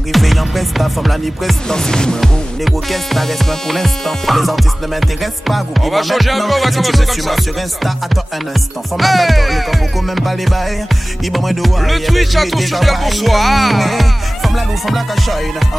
Enrive yon presta, fom la ni Si di ta l'instant. Les artistes ne m'intéressent pas, vous pouvez maintenant Si tu sur Insta, attends un instant. Le a la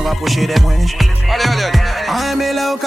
la rapproche Allez, allez, allez. Ah,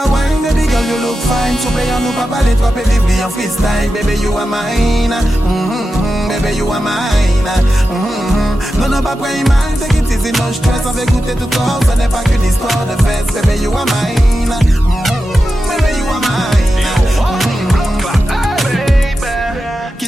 wine, baby girl you look fine. Souple yon nou pa pale, trope viv li freestyle. Baby you are mine, mm-hmm, mm-hmm, baby you are mine. Mm-hmm, Mm-hmm. Non, non, pas près mal, take it easy, no stress. Va goûter tout corps, ce n'est pas qu'une histoire de fête. Baby, you are mine. Mm-hmm, baby, you are mine.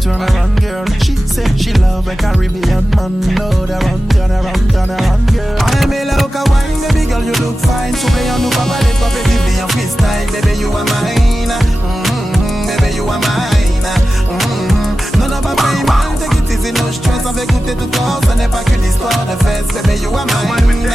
turn around, girl. She said she love a Caribbean man. No, the run, turn around, turn around, girl. I'm a low wine, baby girl, you look fine. So play on nous pas parler trop, baby, be en freestyle. Baby, you are mine. Mm-hmm, baby, you are mine. Mm-hmm. Non, non, pas près mal, take it easy, no stress. On va goûter tout corps, ce n'est pas qu'une histoire de fête. Baby, you are mine.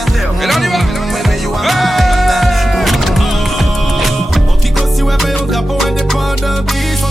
Et là, on y va. Mm, Baby, you are mine. On ti kosi we ve yon drapo independentif On ti kon gen yon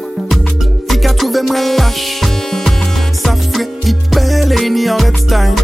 trouve mwen lâche Sa fre i pele ni an red stein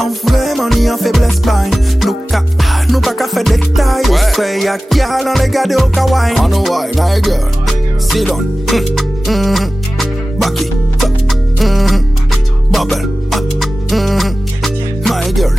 An vreman ni an febles bain Nou ka, nou pa ka fe detay Ou se ya gyal an le gade ou ka wine know why, my girl. Sit down. Mm, mm, Back it up mm, Bubble. Up mm, My girl,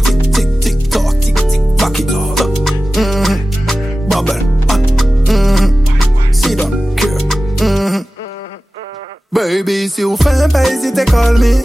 Baby, si ou fin pa hésite call me.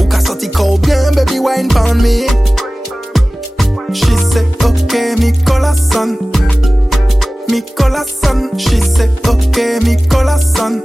Ou ka senti ko bien, baby, wine pon me. She say, okay, mi corazon Mi corazon She say, okay, mi corazon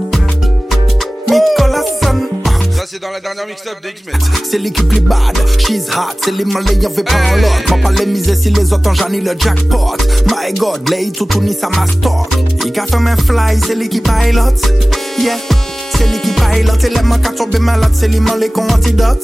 Mi corazon Ça, c'est dans la dernière mixtape de X-Men. C'est lui qui plus bad, she's hot. C'est les malais y'avait pas un lot M'a pas les miser si les autres ont j'en le jackpot. My god, lay tout tout ni sa mastock Il a fait mes fly, c'est lui qui pilot. Yeah, c'est lui qui pilot Et les mains qui tombent malade, c'est lui malais qu'on antidote.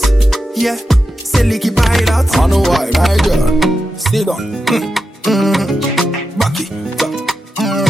Yeah, c'est lui qui pilot. I know why, my girl. Sit down. Mm, mm, Back it up mm,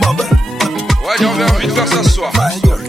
Bubble Ouais, j'avais envie de faire ça ce soir. My girl,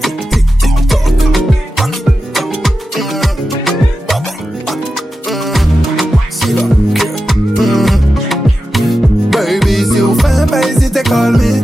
hésite, call me.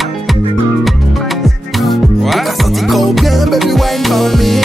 Ouais. Ka senti ko bien, baby, wine for me.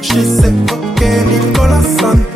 She said, okay, mi corazon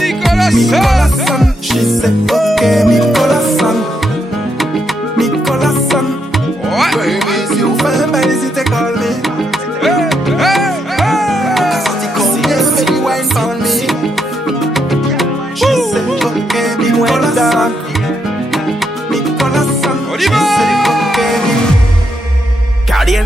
Nicolas Mi She said, okay, mi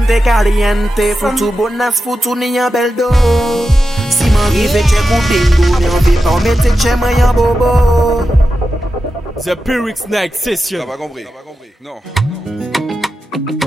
Caliente, caliente, foutu bonas, foutu ni yon bel do Si man rive che kou bingo, mi an vi pa mette che man yon bobo The Pyrrhic Night T'as Session. pas compris. Non.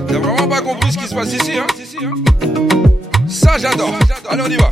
T'as vraiment pas compris ce qui se passe ici, hein Ça, j'adore. Allez, on y va.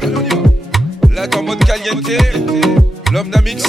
Là, t'es en mode caliente. L'homme d'Amix,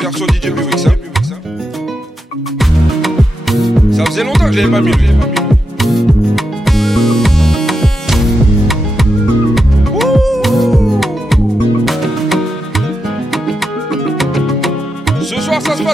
version DJ Publix. Hein. Ça faisait longtemps que je l'avais pas mis.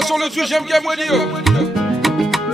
sur le sujet, bien moi dire.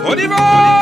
On y va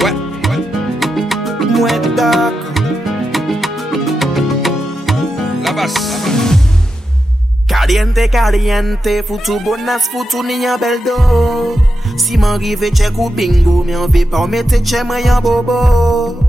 Ouais, ouais. Moi. La bonas, foutu ni beldo. Si m'en rive check ou bingo, mais on veut pas mettre chez moi bobo.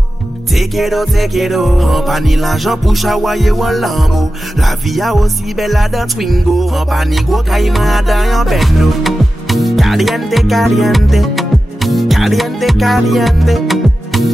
Tekedo, tekedo An pa ni lanjan pou chawaye wan lambo. La viya osi bel adan twingo. An pa bendo Kaliente, kaliente Kaliente,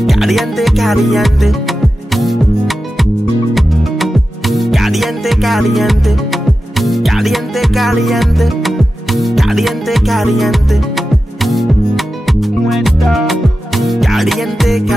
kaliente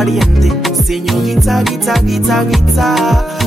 Kaliente, Senyorita, rita, rita, rita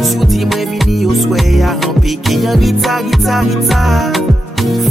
Souti mwen vini yo swè ya Rampi ki yon rita, rita, rita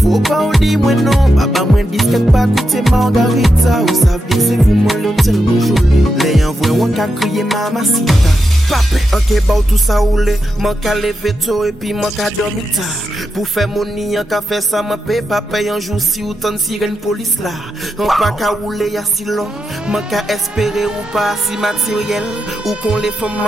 Fou pa ou di mwen non Baba mwen disket pa koute margarita. Ou savdi se vou mwen lotel bonjole Le yon vwe wak a kriye mamasita Pape, anke ba ou tout sa oule. Mwen ka leve to epi mwen ka domita Pou fè mouni an ka fè sa ma pe pa pe jou si ou ton siren polis la. An pa ka oule ya si lon, Man ka espere ou pa si materyel. Ou kon le fèm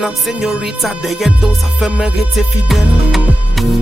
nan Senyorita deye do sa fè men rete fidel.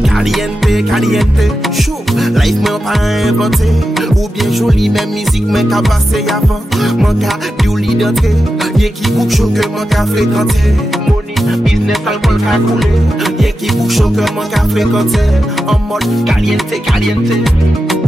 Kaliente, kaliente Chou, life men pa invente Ou bien joli men mizik men ka pase yavan. Man ka di ou li dante Ye ki bouk chou ke man ka frekante. Mouni Biznes alkol ka koule Ye ki boucho keman ka frekante. An mod kaliente kaliente.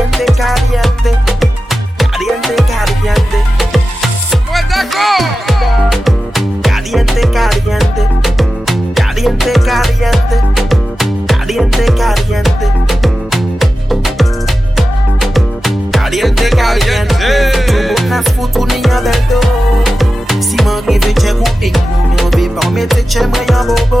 Che mwen yon bobo.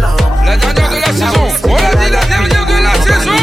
Lam. La dernière de la saison. On l'a dit, la dernière de la saison.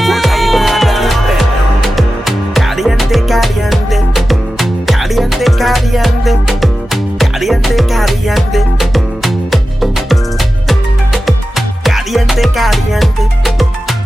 Caliente. Caliente, caliente. Caliente, caliente. Caliente, caliente. Caliente, caliente.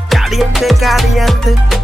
Caliente,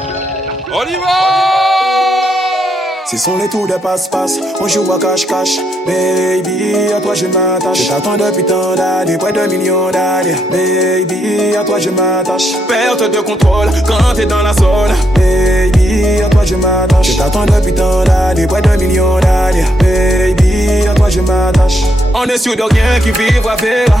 sont les tours de passe-passe, on joue à cache-cache. Baby, à toi je m'attache. Je t'attends depuis tant d'années, près d'un million d'années. Baby, à toi je m'attache. Perte de contrôle quand t'es dans la zone. Baby, à toi je m'attache. Je t'attends depuis tant d'années, près d'un million d'années. Baby, à toi je m'attache. On est sûr de rien qui vivra verra.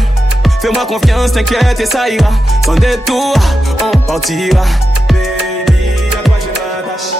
Fais-moi confiance, t'inquiète et ça ira. Sans détour, on partira. Baby, à toi je m'attache.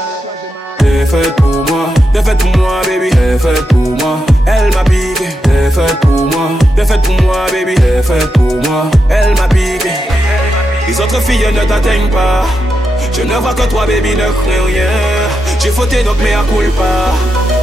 T'es faite pour moi, t'es faite pour moi, baby. T'es faite pour moi, elle m'a piqué. T'es faite pour moi, t'es faite pour moi, baby. T'es faite pour moi, elle m'a piqué. Les autres filles ne t'atteignent pas. Je ne vois que toi, baby, ne crains rien. J'ai fauté donc mea culpa.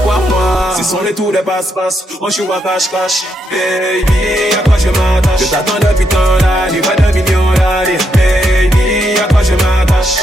Quoi, moi? Ce sont les tours de passe-passe. On joue à cache-cache. Baby, à toi je m'attache? Je t'attends depuis tant d'années, pas de millions d'années. Baby, à toi je m'attache?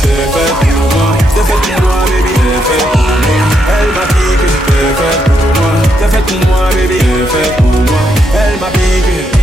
T'es fait pour moi, t'es fait pour moi, baby. T'es pour moi, elle m'a piqué. T'es fait pour moi, pour moi, baby, faite pour moi. Elle m'a piqué.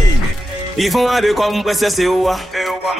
Ils vont quoi mon princesse et Oua.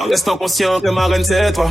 En restant conscient que ma reine c'est toi.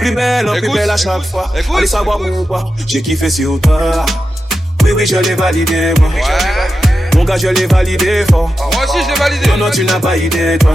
Plus belle, plus belle à chaque fois. Allez savoir pourquoi. J'ai kiffé sur toi. Oui, oui, je l'ai validé, moi. Mon gars, je l'ai validé fort. Moi aussi, je l'ai validé. Non, non, tu n'as pas idée, toi.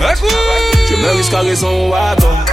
Je me risque à raison ou à tort.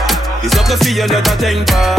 Les autres filles ne t'atteignent pas.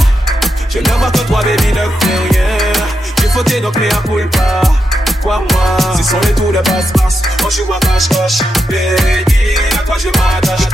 Je ne vois que toi, baby, ne fais rien. J'ai fauté donc mais à culpa. Quoi, moi, ce sont les tours de passe-passe. Moi, je vois cache-cache. Baby, à toi, je m'attache?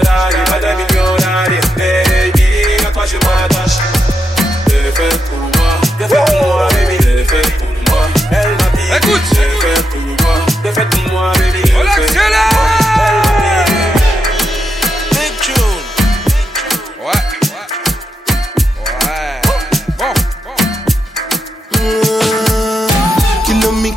D'aller, pas des millions d'années. Baby, à toi, je m'attache? T'es fait pour moi. T'es fait pour moi, baby. T'es fait pour moi. Elle m'a dit. Écoute. T'es fait pour moi.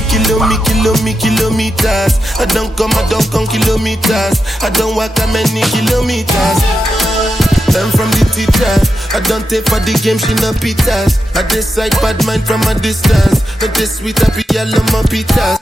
Me, kilo me, kilo me, kilometers. I don't come, I don't come kilometers. I don't walk that many kilometers. Learn from the teacher. I don't take for the game, she no pitas. I decide bad mind from a distance. Not this sweet, happy, yellow, my pitas.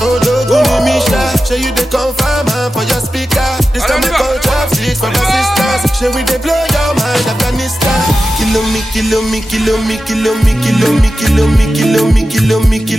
Oh, no, go me, Misha. Show you the confirm uh, for your speaker. This time y we va. call trap street for On y va. assistance. Show we blow your mind, Afghanistan. Kilo me, kilo me, kilo me, kilo me, kilo me, kilo me, kilo me, kilo me, kilo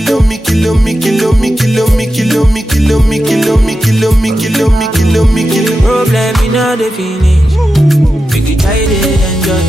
me, kilo me, kilo me, kilo me, kilo me, kilo me, kilo me, kilo me, kilo me, kilo me, kilo me. Problem in all the finish. Make you try to enjoy.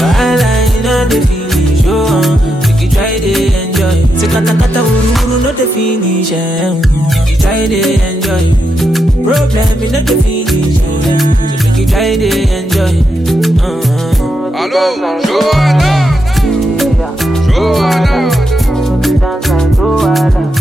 Wahala in all the finish. Oh, uh, make you try to enjoy. Say kata uru uru no the finish. Eh. Make you try to enjoy. Problem in all the finish. So make you try to enjoy. Hello, Joanna. Joanna. Joanna.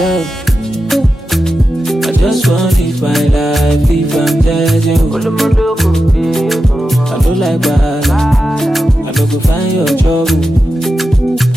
Myself. I just want to live my life if I'm judging. I don't like bad. I don't go find your trouble.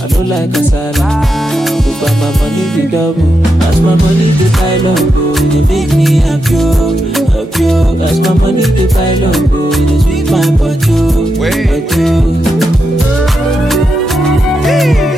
I don't like kasala. Go find my money be double. As my money dey pile up, oh, it dey make me happy, oh, happy. oh. As my money dey pile up, oh, it dey sweet my body, oh, oh. Problem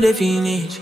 the finish.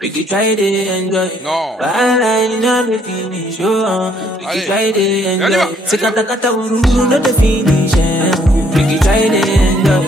We could try to enjoy. Non. Wahala in all the finish. Oh, we could try to enjoy. C'est kata uru no the finish. eh. We could try to enjoy.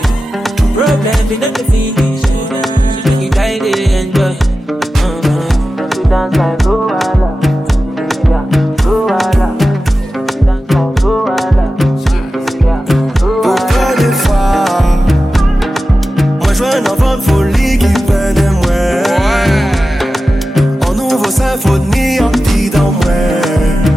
Problem in all the finish. eh. So we could try to enjoy.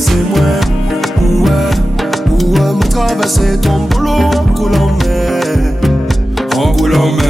C'est moi Où est me traverser ton boulot en coulant mer En roulant mer.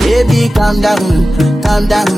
Baby, calm down, calm down.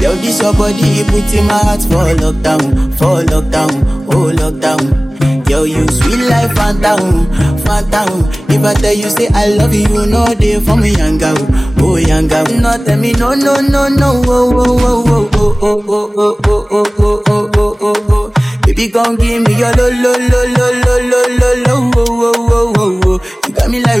Yo, this your body, put in my heart for lockdown, for lockdown, oh lockdown. Yo, you sweet life, phantom, phantom. If I tell you say I love you, no day for me, girl, oh girl. No tell me no, no, no, no, oh, oh, oh, oh, oh, oh, oh, oh, oh, oh, oh, oh, oh, oh, oh. Baby, gon' give me your lo, lo, lo, lo, lo, lo, lo, lo, oh, oh, oh, oh, oh. You got me like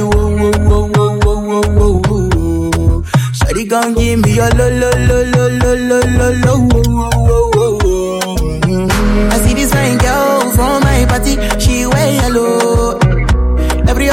whoa, whoa, whoa, whoa, whoa, whoa, whoa, whoa. Shawty gon' give me your lo, lo, lo, lo, lo, lo, lo, lo, oh, oh, oh, oh, oh. Mm. I see this fine girl from my party, she wear yellow.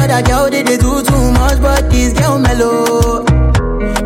Other girl they, they do too much, but this girl mellow.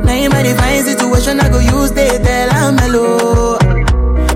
Now in my divine situation, I go use they tell I'm mellow.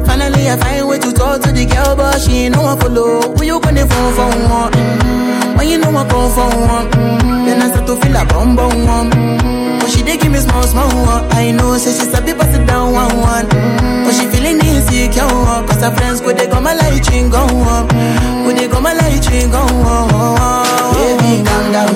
Finally, I find way to talk to the girl, but she ain't no one follow. When you gonna phone for one? Mm-hmm. When you know I come for one? Mm-hmm. Then I start to feel a bum bum one. Mm-hmm. But she dey give me small small one. I know, say she sabi pass it down one one. Mm-hmm. But she feeling insecure, cause her friends they go my light ring go. Go they go my light ring go on. Baby, calm down,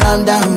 calm down.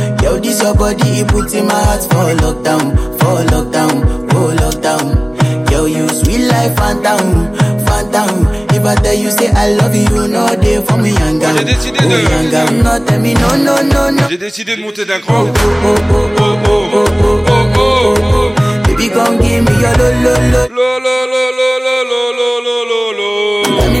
Yo, this your body, it put in my heart for lockdown, for lockdown, oh lockdown. Yo, you sweet life, phantom, phantom. If I tell you say I love you, know they for me young. J'ai décidé oh, young girl. de. No, tell me no, no, no, no. J'ai décidé de monter d'un cran. Oh, oh, oh, oh, oh, oh, oh, oh, oh. Baby, come give me your lo, lo, lo. Lo, lo, lo, lo, lo, lo, lo, lo, lo, lo. Got me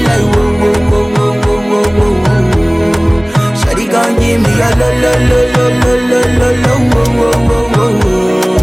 like whoa, whoa, whoa, whoa, whoa, whoa, whoa, whoa. Shawty, come give me your lo, lo, lo, lo, lo, lo, lo, lo, whoa, whoa, whoa, whoa, whoa.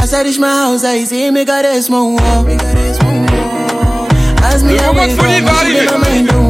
As I reach my house, I see me got a small wall. Me got a small wall. As me Le I moment wake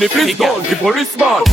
the police gun, the policeman.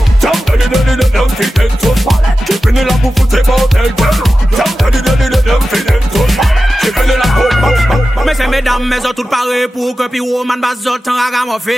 Madame, mes tout pareil pour que pyroman bas autres en ragamuffin.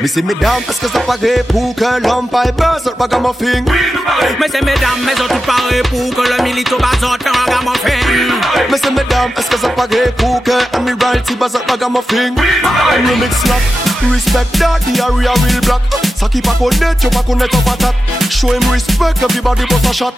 Mais c'est mesdames, parce que ça paré pour que l'homme pas bas autres ragamuffin. Mais c'est mesdames, mes tout pareil pour que le milito bas autres en ragamuffin. Mais c'est Madame, est-ce que ça paré pour que Admiralty bas autres ragamuffin? Remix slap, respect that, the area real black. Taki pa konet, yo pa konet an patat Show him respect, everybody boss a shot.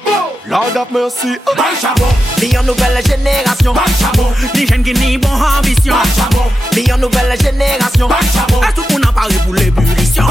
Lord have mercy. Bal chabon Li yon nouvelle génération. Bal chabon Li jen ki ni bon ambition. Bal chabon Li yon nouvelle génération. Bal chabon Est tout moun pari pou l'ébullition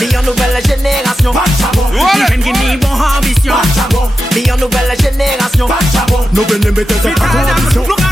Li yon nouvelle génération. Bal chabon Li jen ki ni bon ambition. Bal chabon Li yon nouvelle génération. Bal chabon Nou bene mette se pa kondition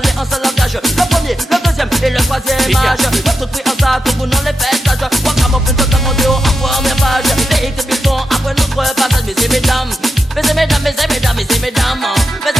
parler en seul langage. Le premier, le deuxième et le troisième âge. Le tout prix en ça, tout monde dans les festages. Wagamovin, tout le monde en première page. Les exhibitions après notre passage. Messieurs, mesdames, messieurs, mesdames, messieurs, mesdames, messieurs, mesdames.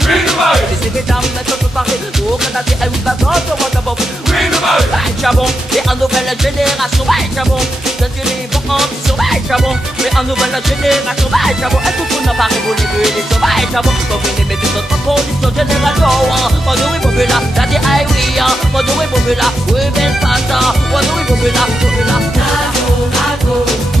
Nouvelle génération, ouais Je te dis bon ambition, ouais chabon Mais en nouvelle génération, ouais Est-ce que tout n'a pas révolu l'élection, ouais chabon Quand vous venez mettre notre condition générale, oh hein Mon Dieu est populaire, t'as dit aïe oui hein. Oh, Mon Dieu est populaire, oui ben pas ça. Oh, Mon Dieu est populaire, populaire Nago, nago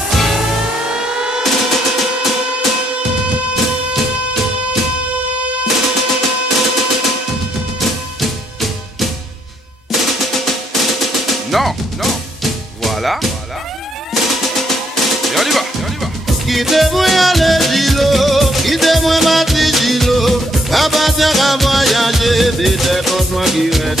voyager, peut-être en soi qui reste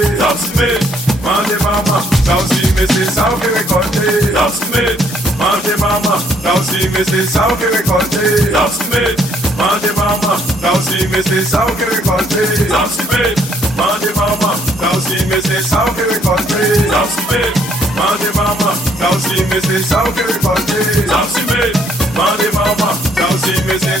recorte. Top Smith. Mande mama, calci messe sal que recorte. Top Smith. Mande mama, calci messe sal que recorte. Top Smith. Mande mama, calci messe sal que recorte. Top Smith. Mande mama, calci messe sal que recorte. Top Smith. Mande mama, calci messe sal que recorte. Top Smith. Mande mama, calci messe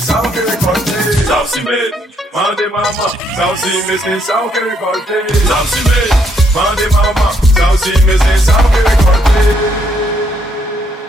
sal que recorte. Top Smith. Mande mama, salsime sem sal que eu cortei. Salsime, mande mama, salsime sem sal que eu cortei.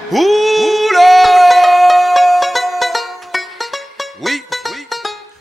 Oula! Oui, oui.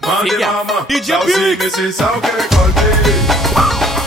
Mande mama, salsime sem sal que eu cortei.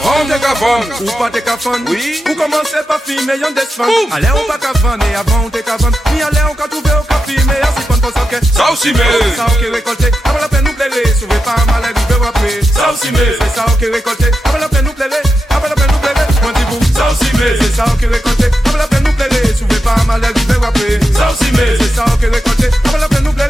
On te cafone. Ou pas te cafone Oui. Ou commencer par filmer yon desfan Allez ou pas cafone Et avant on te cafone Ni allez on ka trouver ou ka filmer Asi pon kon sa ke Ça aussi, mais. Ça ou ki récolté. Avant la peine nous plaire Souvé pas mal arrivé ou après. Ça aussi, mais. C'est ça ou ki récolté. Avant la peine nous plaire Avant la peine nous plaire Moi dis vous Ça aussi, mais. C'est ça ou ki récolté. Avant la peine nous plaire Souvé pas mal arrivé ou après. Ça aussi, mais. C'est ça ou ki récolté. Avant la peine nous plaire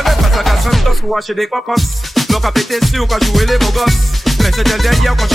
leve pas sa kasyon Dos pou wache de kwa kos Lò ka pete si ou ka jwè le mou gos Plen se tel denye ou kon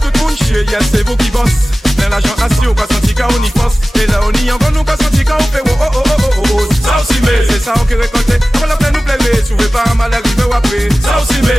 tout moun chye, yes se vou ki bos Plen la jan assi ou ka santi ka ou ni fos E la ou ni yon kon nou ka santi ka ou fe wo oh oh oh oh. Oh Sa ou si me, se ou ki rekote la plen nou plere, souve pa a malè rive wapre Sa ou si me,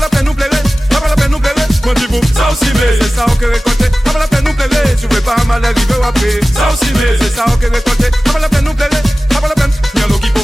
la plen nou plere, apo la plen nou plere Mwen di vou, sa ou si me, la plen nou plere, souve pa a malè rive wapre ou si me, se sa ou ki rekote Apo la plen nou plere, apo la plen Nyan lo ki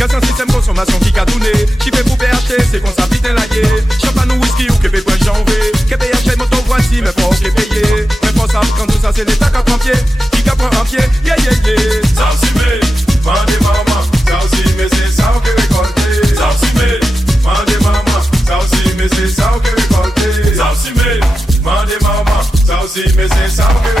quel un système consommation qui a tourné. Qui fait pour PHT, c'est qu'on s'habite la guerre. Champagne ou whisky ou peut point janvier. Que PHT moto voici, mais faut que payer. Mais faut ça, quand tout ça c'est l'état qu'à prendre pied. Qui qu'à prendre en pied, yeah yeah yeah. Ça aussi mais, mandez maman. Ça aussi mais c'est ça que récolter. Ça aussi mais, mandez maman. Ça aussi mais c'est ça que récolter. Ça aussi mais, mandez maman. Ça aussi mais c'est ça que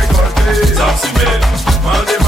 récolter. Ça aussi mais, mandez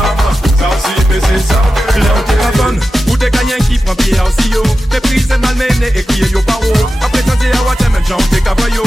nou si yo Te prize nan mene e yo. Paro Apre tan se yawa temen yo.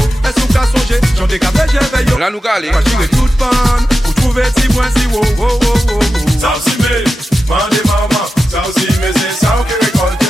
Jan La tout pan, ou trouve ti si wo wo wo wo si me, mande mama Sa ou me se sa ou ke rekolte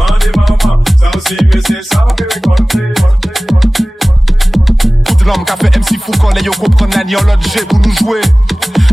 aussi mais, mandez maman, ça aussi mais c'est ça que récolter. Tout l'homme qu'a fait MC Fou quand les yo comprennent la l'autre G pour nous jouer.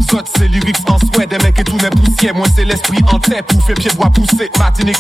Zot c'est lyrics en souhait, des mecs et tout n'est poussière. Moi c'est l'esprit en tête, pour faire pied bois pousser. Martinique.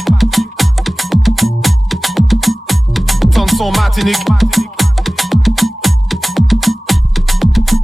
Tente son Martinique.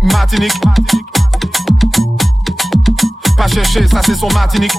Martinique. Pas chercher, ça c'est son Martinique.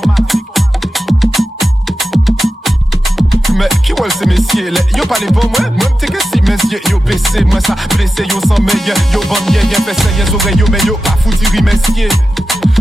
Qui ouais c'est messieurs? Là Yo pas les bons moi Moi m'te que si messieurs Yo baissé moi ça blessé Yo sans meilleur. Yo bon yé yé fait yé oreilles yo Mais yo pas foutu messieurs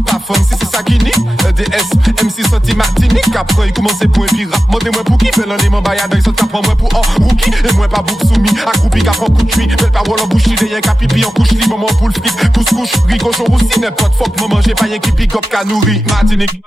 Pas femme si c'est ça qui nie EDS MC sorti Martinique. Après il commence pour un pirate Mandez moi pour qui. Fait l'un des membres Y'a saute qu'apprend moi pour un rookie. Et moi pas bouc soumis Accroupi qu'apprend coup de chuit Belle parole en bouche Y'a qu'à pipi en couche li Maman pour le fric. Pousse couche Ricochon aussi N'importe fuck maman J'ai pas y'a qui pick up qu'à Martinique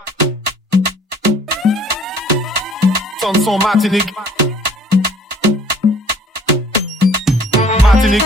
Son Martinique. Martinique.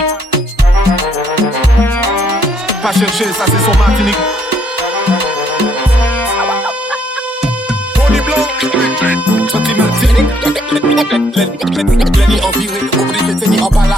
Pas chercher, ça c'est son Martinique. Lenny en là.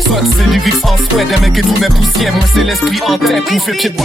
Soit c'est lyrics en mecs tout mes. Moi c'est l'esprit en tête, pour faire pied de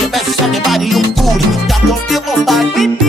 your best and your. That don't give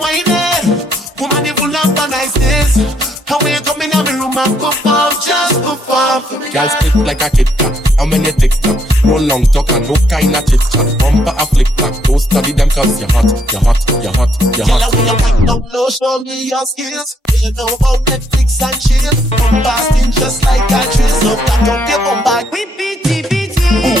like a Kit Kat. How many ticks that? No long talk and no kind of chit chat. Bumper a flick back. Don't study them cause you're hot, you're hot, you're hot, you're Girl, hot. I wanna find out, no, show me your skills. You know about Netflix and chill. Bombasting just like a drill. So back up your bum bag. Beep, beep, beep, beep, Boom,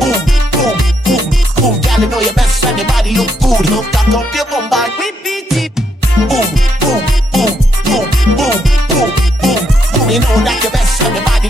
boom, boom, boom, boom. Girl, you know your best and your body look good. Back up your bum bag. Beep, beep, beep. Boom, boom, boom, boom, boom, boom, boom, boom. You know that your best and your body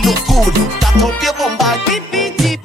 look good. Back up your bum bag. Beep, beep, beep.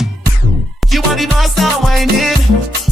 You are the master whining.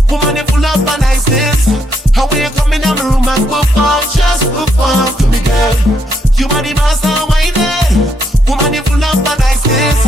Woman, you full of niceness. How when you come in my room and perform, just perform for me, girl. You are the master whining. Woman, you full of niceness.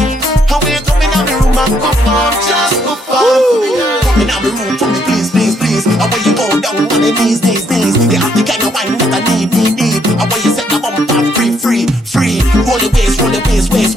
How when you come in my room and perform, just perform for me, girl. Come in my room for me, please, please, please. And when you go down on the knees, knees, knees, you have to Wine that I need, need, need. I want you set the bumper free, free, free. Roll your waist, roll your waist, waist,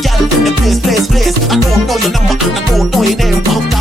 gal the place, place, place. I don't know your number and I don't know your name.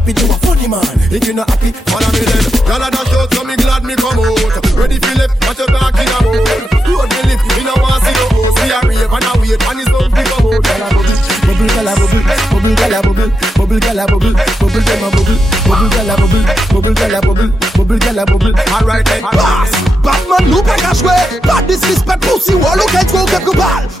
la bubble. Alright then, pass. Batman nou pack ka swear. Bad disrespect pou look at ken get kek ball.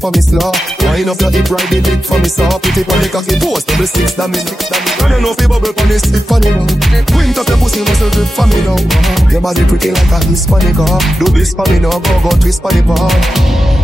For me slaw. Wind up your hip, ride the for me saw. Put it on cocky, post double six, it. I don't know if bubble on this stick for me now. Wind up your pussy, muscle grip for me now. Your body pretty like a Hispanic, uh. Do this for me now, go go twist for the bar.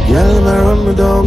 Girl, a run me down.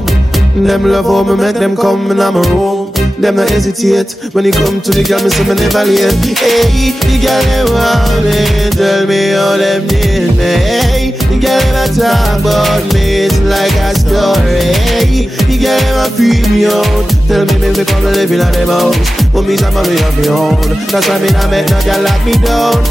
Them love how me make them come in my room. Them not hesitate when it come to the girl, me say me never late. Hey, the girl them want me, tell me how them need me. Hey, the girl a talk about me, like a story. Hey, the girl a freak me out. Tell me me come to live in a them house, but me some me have me own. That's why me not make no girl lock me down.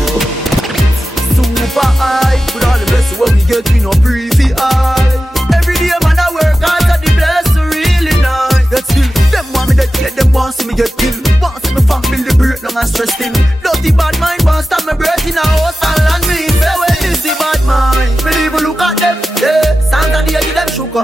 Super high, with all the blessings what we get, we no pre fi high. Every day man I work hard to the blessing really nice. Yet still, them want me dead, yet them want see me get killed. Want see me family break down and stress still. Dirty bad mind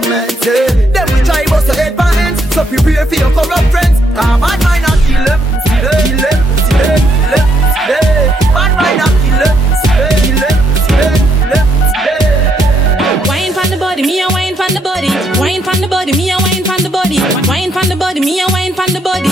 men, yeah. Them we try bust your head for hands, so prepare for your corrupt friends. Cause bad mind a kill them, kill them, kill them, kill them. Bad mind a kill them, kill them, kill them, kill them, kill them. Wine pon the body, me a wine pon the body. Wine pon the body, me a wine pon the body. Wine pon the body, me a wine pon the body.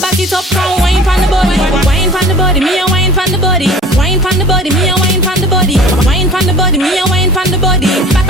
Back it up, come wine pon the body. Wine pon the body, me a wine pon the body. Wine pon the body, me a wine pon the body. Wine pon the body, me a wine pon the body.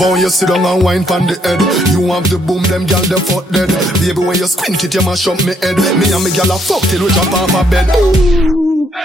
Love how you sit down and wine pon the head. You have the boom, them gal them fuck dead. Baby, when you squint it, you mash up me head. Me and me gal a fuck till we jump off a bed.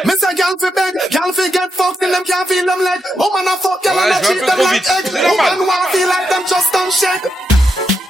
Me say gal fi beg, gal fi get fucked till them can't feel them leg. Oh, Woman a fuck gal and a je treat them like egg. vite. C'est normal. Woman wanna feel like them just don't shed.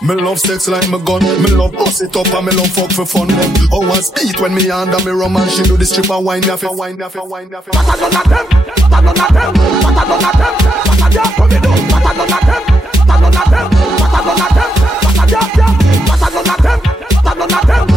Me love sex like my gun. Me love bust it up and me love fuck for fun. Oh, I speed when me under me rum and she do the strip and wine me fi wine me fi. What I done at them? What I done at them? What I done at them? What I done for me? What I done at them? What I done at them? What I done at them? What I done them? What I done at them? What I done at them?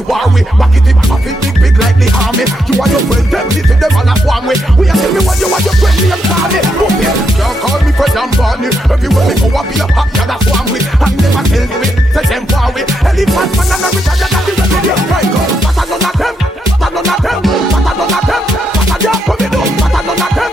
the war way. Back it up, pop it big, big like the army. You are your friend, them this them all up one way. We are tell me what you want your friend me and Barney. Boom, yeah. Can't call me friend, I'm born. Everywhere we go, I be a pop, yeah, that's one way. And never a tell me, say them far way. Elephant man and a rich, I got the remedy. Right, go. But I know not them, but I know not them, but I know not them, but I just come in, but I know not them.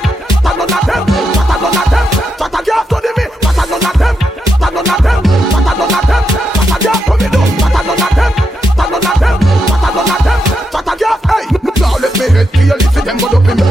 them go up in me.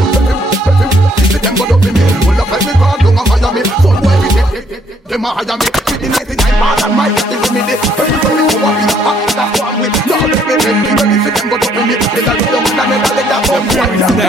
If them go up in me, Pull up every car down and hire me. Some boy with it, them a hire me. With the 99 bars and my cat is me. Every time you come up in that's what I'm with. Now let me make me. If them go up in me, they don't know that they. I don't matter, don't I I don't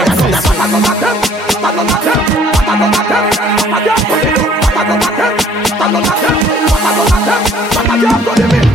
matter, I don't matter, I I don't matter, I I don't matter, I I I I I I I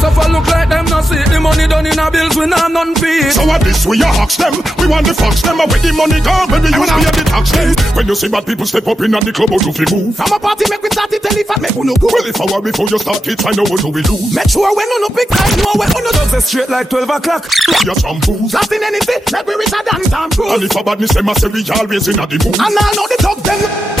done in a bills we not none pay. So what this we a hawks them We want the fox them Where the money gone When we use pay the tax them When you see bad people step up in at the club How to fi move From a party make we start it, tell if I make we no go. Well if I were before you start it I know what do we lose Make sure when no pick time, know when no Dogs are straight like 12 o'clock. You some fools Last in anything, make we reach a dance time And cruise. if a badness them I say we always in a the mood And I know the dog them.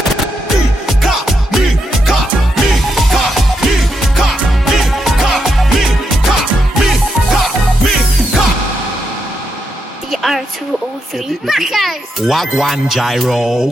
R203. Wagwan gyro.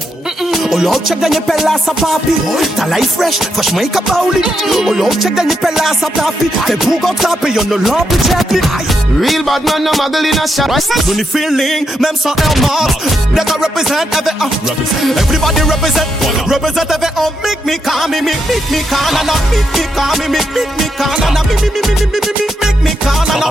Oh, love check the nipple as a papi. The life fresh, fresh makeup only. Oh, love check the nipple as a papi. The poo got tappy, you no love with chappy. Real bad man, no muggle in a shop. Sunny feeling, mem so Elmar. That I represent every uh. represent. Everybody represent. Represent every uh. Make me calm, me, make me calm, and I make me calm, me, make me calm, and I make me, me, me, me, me, me make me calm And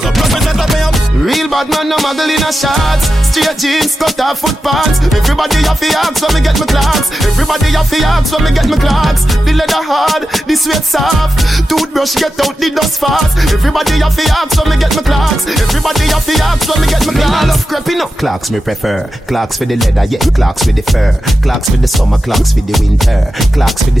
represent every Real bad man, no muggle in a shots. Straight jeans, cut off foot pants. Everybody have to ask when me get my clocks. Everybody have to ask when me get my clocks. The leather hard, the sweat soft. Toothbrush get out the dust fast. Everybody have to ask when me get my clocks. Everybody have to ask when me get my clocks. love creeping up. Clocks me prefer. Clocks for the leather, yeah. Clocks for the fur. Clocks for the summer, clocks for the winter. Clocks for the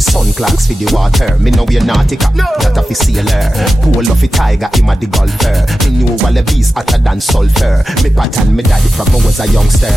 sun, clocks for the water. Me know we're nautica, that a fi sailor. Pull off a tiger, him a the golfer. Me know all the bees hotter than sulfur. Me pattern me daddy from when was a youngster.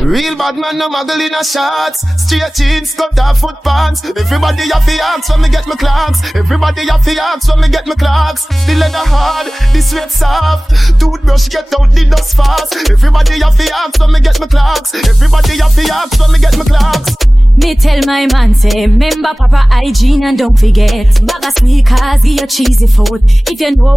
Real bad man, no muggle in a shots. Straight jeans, cut off foot pants. Everybody have to ask when me get my clocks. Everybody have to ask when me get my clocks. The leather hard, the sweat soft. Toothbrush get out the dust fast. Everybody have to ask when me get my clocks. Everybody have to ask when me get my clocks. Me tell my man say, remember Papa hygiene and don't forget. Bag of sneakers, give your cheesy food. If you know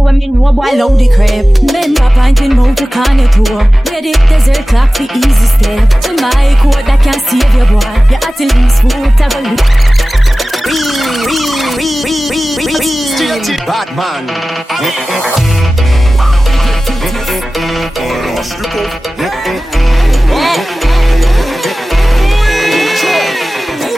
what me know, boy, load the crap. Remember pointing mouth to corner tour. Where the desert clock the easy step. To my code that can save your boy. You at least food, have a look. Bad man.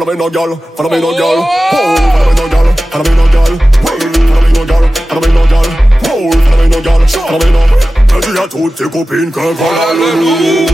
Follow me, no girl, Follow me, no girl, Follow me, no girl, Follow me, no girl, Follow me, no girl, Follow me, no girl, Follow me, no girl, Follow phenomenal. Elle dit à toutes tes copines que voilà le loup.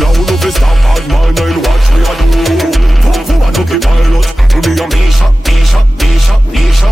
Là où nous fais stop bad mind and watch me a do. Vroom vroom and looky pilot To be a Misha, Misha, Misha, Misha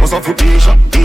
What's up for Misha, Misha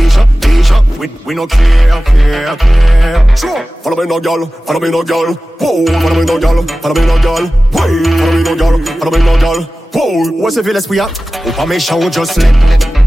we, we no care, care, care. Sure. Follow me no girl, follow me no girl. Whoa, follow me no girl, follow me no girl. Why? Follow me no girl, follow me no girl. Whoa. What's the feelings we are? on me show just let.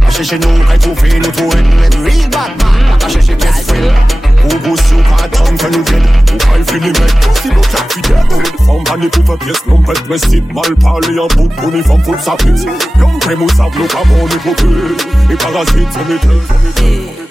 I say she know I too feel no to it. Real bad man. I say she get free. Who goes so hard down can you get? Who I feel the man? Who's no look like the From Hanny Piva, yes, no bed rested. Mal parle and book, money from full sapins. Young Kremus have no carbon, it will be. It parasite, let me tell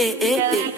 eh, eh, eh.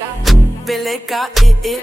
Beleka, eh, eh.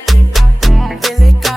Beleka,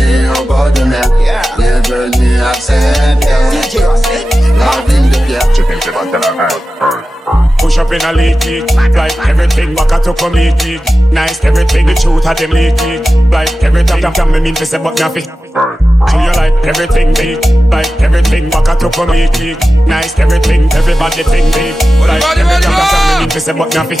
in a leakage. Like everything waka to come leakage. Nice everything the truth had them leakage. Like everything that come me mean to say but nothing. Do you like everything big? Like everything waka to come leakage. Nice everything everybody think big. Like everything that come me mean to say but nothing.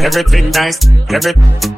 Everything nice. Every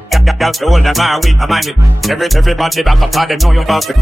gal gal hold them are we a it. Every everybody back up them know you're perfect.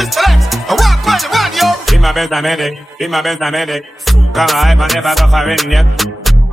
Select. I want money, one my best I'm in it, in my best I'm in it. Come on, I never suffering yet.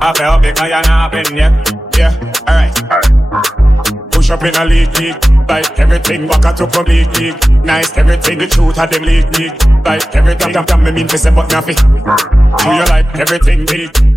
I feel because you're not been yet. Yeah, alright. Push up in a league, league. Like everything, walk out up from league, league. Nice, everything, the truth of them league, league. Like everything, damn, me mean to say, but nothing. Do you like everything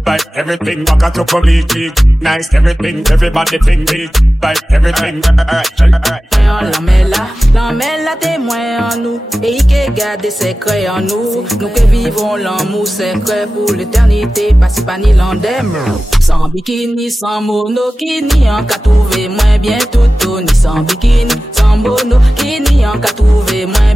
big? Like everything, up from league, league. Nice, everything, everybody think big. Like everything, la mè la, la mè la témoin en nous. Et que garde des secrets en nous. Nous que vivons l'amour secret pour l'éternité. Pas si pas ni l'andem Sans bikini, sans monokini En qu'à trouver moins bien tout Ni sans bikini, sans monokini En qu'à trouver moins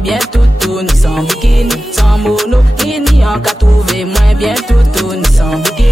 bien tout Ni sans bikini, sans monokini En qu'à trouver moins bien tout Ni sans bikini,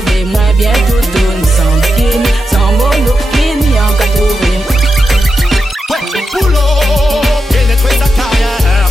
trouver moi bien tout donne sans skin, sans monopine, y'en qu'à trouver. Ouais, boulot, pénétrer sa carrière.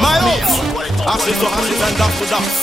Maillot, accessoire, accessoire, danse, danse.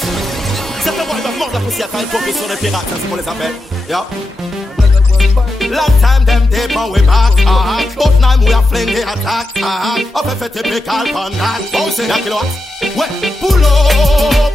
Certains voient les des pirates, c'est pour les appels. Yeah. Long time them they bow we back, ah. But now we are fling the attack, ah. Up a fait typical pandan, oh c'est la kilowatt. Ouais, boulot,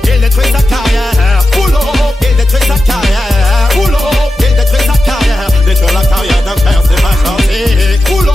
il détruit sa carrière. Boulot, il détruit sa carrière. Boulot, il détruit sa carrière. Détruire la carrière d'un père, c'est pas gentil. Boulot,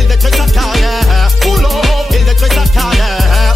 il détruit sa carrière. Boulot, il détruit sa carrière. Boulot,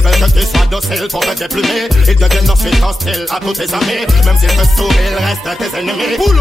Ils veulent que tu sois docile pour te déplumer. Ils deviennent ensuite hostiles à tous tes amis. Même s'ils te sourient, ils restent tes ennemis. Boulot,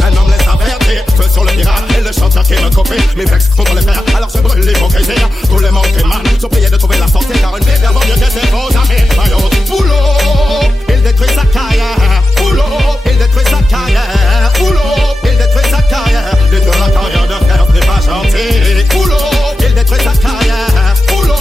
un homme les avertit. Feu sur le pirate et le chanteur qui me copie. Mes vex contre les frères, alors je brûle l'hypocrisie. Tous les manques man sont priés de trouver la sortie car une Bible vaut mieux que ses faux amis. Maillot, boulot, il détruit sa carrière. Boulot, il détruit sa carrière. Boulot, il détruit sa carrière. Détruire la carrière d'un frère, c'est pas gentil. Boulot, il détruit sa carrière. Boulot,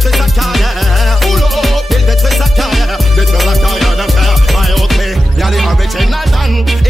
détruit sa carrière. Boulot, il détruit sa carrière. Détruire la carrière frère, y'a les.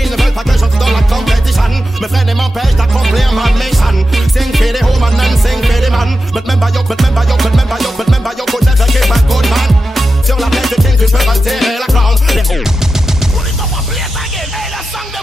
Ils ne veulent pas que j'entre dans la compétition. Mes frères ne m'empêchent d'accomplir ma mission. Sing for the woman and sing for the man. But you, but you, but you, but never give a good man. Sur la plaine du king, tu peux retirer la crown.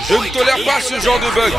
Je ne tolère pas ce genre de bug.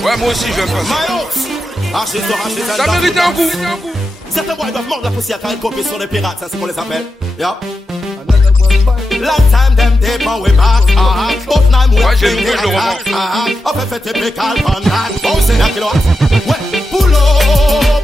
Ouais, moi aussi, j'aime pas ça. Archis sur archis and Ça dance mérite un coup. Certains boys doivent mordre la poussière car ils copient sur les pirates, ça c'est qu'on les appelle. Yeah. Long time them they bow we back, ah. But now we bring the attack, ah. Up pandan, oh c'est la kilowatt. Ouais, boulot,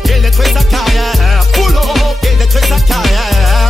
il détruit sa carrière. Boulot, il détruit sa carrière.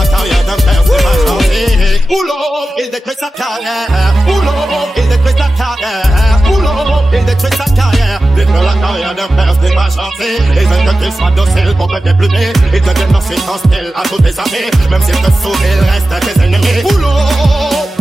La carrière d'un père, c'est pas gentil. Boulot, il détruit sa carrière. Boulot, il détruit sa carrière. Boulot, il détruit sa carrière. Détruire la carrière d'un père, c'est pas gentil. Ils veulent que tu sois docile pour te déplumer. Ils deviennent ensuite hostiles à tous tes amis. Même s'ils te sourient, ils restent tes ennemis. Boulot,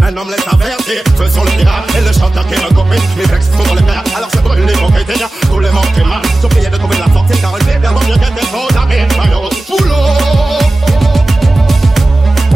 un homme les avertit. Feu sur le pirate et le chanteur qui me copie. Mes textes sont dans les pères, alors je brûle l'hypocrisie. Tous les manques mal sont priés de trouver la sortie car une Bible vaut mieux que tes faux amis. Maillot, boulot.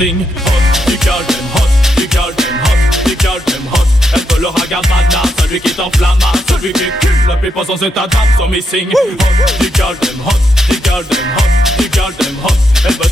någonting Höst, dem körden, höst, du körden, höst, du körden, höst En full och haggad manna, så du kan flamma. Så vi kul att pipa som söta damm som i sing. Höst, du dem höst, du körden, höst, du dem höst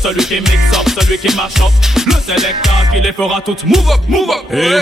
celui qui mix up, celui qui mash up, le selecta qui les fera toutes move up, move up. Hey,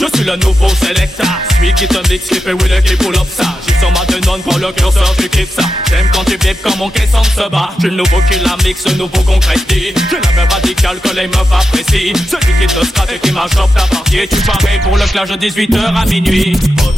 je suis le nouveau selecta, celui qui te mix, qui fait le clip pull up ça. J'y sens ma pour le curseur, tu kiffes ça. J'aime quand tu vibes comme mon caisson se bat. J'suis le nouveau qui la mixe, le nouveau concrétise. J'ai la même radicale que les meufs apprécient. Celui qui te scratch et qui marche up ta partie. Tu parais pour le clash de 18h à minuit. Hot,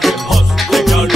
them hot, them hot,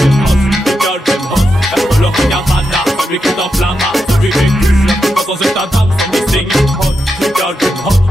them hot. Elle veut le regard mana, celui qui t'enflamme, girls in the house and they sing hot, the girl hot,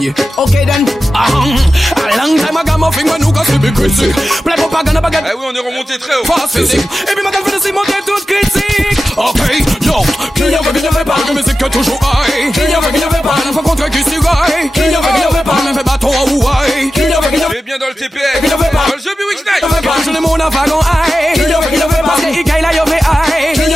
you. Okay then, aham, a long time I got my finger, nous casse les crazy. Plein propagande, baguette. Eh oui, on est remonté très haut. Force physique. Et puis ma gueule fait de en paye l'autre. Qu'il y avait, qu'il n'y avait pas, la musique est toujours high. Qu'il avait, qu'il n'y avait pas, la fois contre qui s'iraille. Qu'il avait, qu'il n'y avait pas, même bâton en Hawaii. Qu'il y avait, qu'il n'y avait bien dans le TPS. Qu'il n'y avait pas, dans le jeu Night. Qu'il n'y avait pas, je n'ai mon affaire en high. Qu'il avait, n'y avait pas, c'est Ikaï la Yové high. Qu'il avait,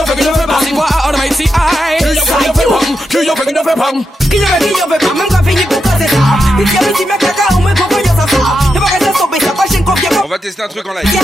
n'y avait pas, c'est quoi à Almighty high. Qu'il y avait, qu'il n'y avait pas, qu'il y avait, qu'il n'y avait pas, qu'il n'y avait pas, même quand fini pour casser ça. Puis y qui caca, me propose ça ça. Ne pas. On va tester un truc en live. Qu'il y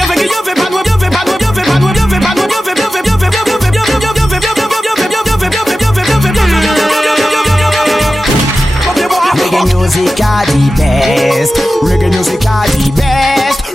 avait, qu'il n'y avait pas, y avait, n'y pas, y avait, pas, qu'il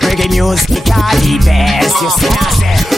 Reggae. Reggae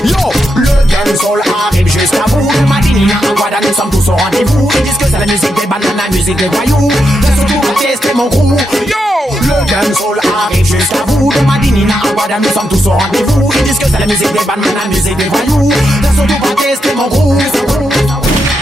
You? Yo, le soul arrive jusqu'à vous. Le nous sommes tous au rendez-vous. Ils disent que c'est la musique des bananes, la musique des voyous. Laisse tester mon crew. Yo, le soul arrive. juste à vous De Madinina à Wada, nous sommes tous au rendez-vous. Ils disent que c'est la musique des Batman, la musique des voyous. T'as surtout pas testé mon groupe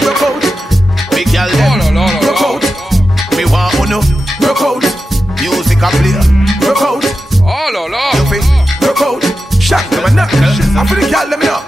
Broke out Big y'all Oh là là out Me want uno Broke out Music a play. Broke out Oh là là. You feel? Broke out Shank to my neck. I feel the y'all let me know.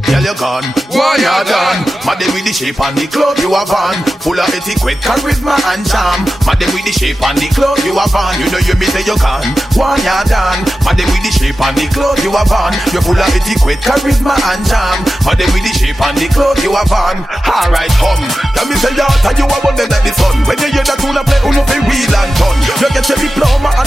Girl, you're gone. Why you done? Mad with the shape and the club you have on. Full of etiquette, charisma and charm. Mad with the shape and the club you have on. You know you me say you gone. Why you done? Mad with the shape and the club you have on. You full of etiquette, charisma and charm. Mad with the shape and the club you have on. Alright, hum. Let me say you and you are running like the sun. When you hear that tune play, you know fi wheel and turn. You get your diploma and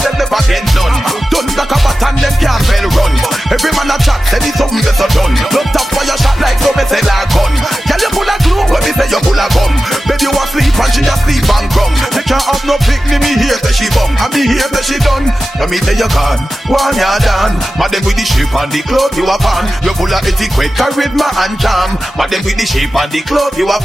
then never get done. Done like a bat and them can't well run. Every man a chat, say it's something a done. Look top for your shot like so me gun. Girl you pull of glue, when me say you pull of gum. Baby you asleep and she asleep and gum. You can't have no picnic, me here say she bum. And me here say she done. Let me say you gone, one you done. Madam with the shape and the clothes you have on. You full of etiquette, charisma and charm. Madam with the shape and the clothes you have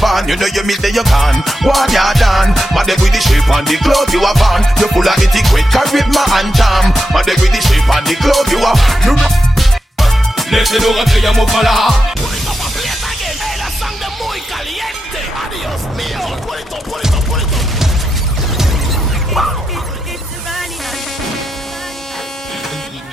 on. You know you me say you gone, one you done. Madam with the shape and the clothes you have on. You full of etiquette, charisma and charm. Madam with the shape and the clothes you have. You know. Listen to a ya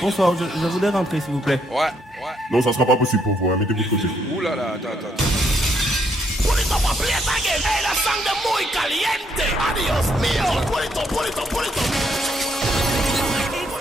Bonsoir, je, je voulais rentrer s'il vous plaît. Ouais, ouais. Non, ça sera pas possible pour vous, hein, mettez-vous de côté. Attends,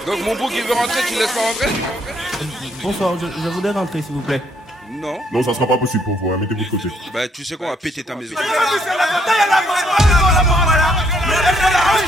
Donc mon bouc il veut rentrer, tu laisses pas rentrer? Bonsoir, je, je voudrais rentrer s'il vous plaît. Non. Non, ça sera pas possible pour vous, hein. mettez-vous de côté. Bah tu sais quoi, on va péter ta maison.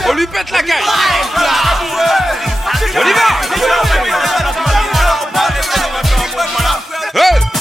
On lui pète la gueule On y va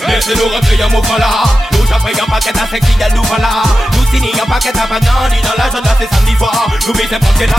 Laissez-nous rentrer, y'a mon là. Nous un paquet à sexy, y'a nous voilà. Nous signons un paquet à Bagdadi dans l'agenda, c'est samedi soir. Nous visons pour là.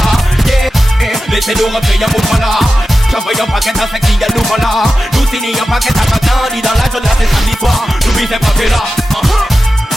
Yeah, yeah. Laissez-nous y'a mon là. J'envoie un paquet à sexy, y'a nous voilà. Nous signons un paquet à Bagdadi dans l'agenda, c'est samedi soir. Nous visons pour là.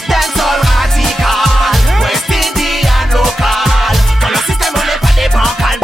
Dancehall radical, West Indian local. Dans le système, on n'est pas des bancals.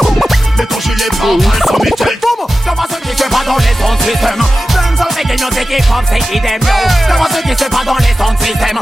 Mais ton gilet bancal, sans Michel Boum Ça va ce qui se dans les sons système. Dancehall reggae, nos équipes, c'est idem, yo. Ça va ce qui se passe dans les sons système.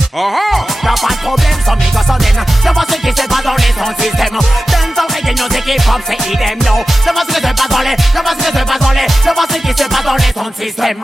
Y'a pas de problème, sans méga soden. Ça va ce qui se passe dans les sons système. Dancehall reggae, nos équipes, c'est idem, yo. Ça va ce qui se passe dans les, ça va ce qui se passe dans les, ça va ce qui se passe dans les sons système.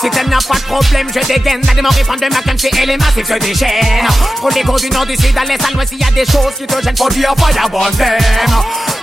Si t'aimes n'a pas de problème, je dégaine. Les morts, répondent de Mackenzie et les massifs se déchaînent. Pour les gros du nord, du sud, à l'est, à l'ouest, s'il y a des choses qui te gênent, faut dire fire bon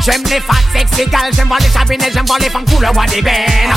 J'aime les fat sexy gals, j'aime voir les chabinets, j'aime voir les femmes couleur bois d'ébène.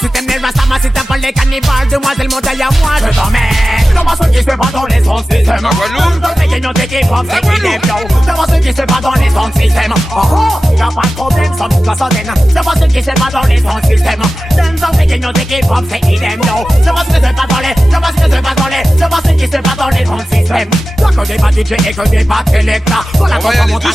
Si t'aimes les rastamas, si t'aimes pas les cannibales, demoiselle montagne à moi, je t'emmène. Dans ce qui se passe dans les sons système. Dans les gagnants d'équipe, c'est qui des flows. Dans ce qui se passe dans les sons système. Oh oh, y'a pas de problème, sans toute la sonne. Dans ce qui se passe dans les sons système. Dans les gagnants d'équipe, c'est qui des flows. Dans ce qui se passe dans les, qui se dans les, dans ce qui se passe dans les sons système. Y'a que des pas DJ et que des pas Selecta. La contre montage,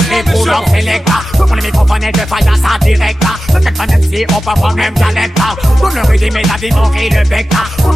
les pour leur Selecta. Pour les microphones de faille à sa directa. Peut-être pas même si on peut pas même dialecte. Pour le rythme et la vie, on rit le bec. On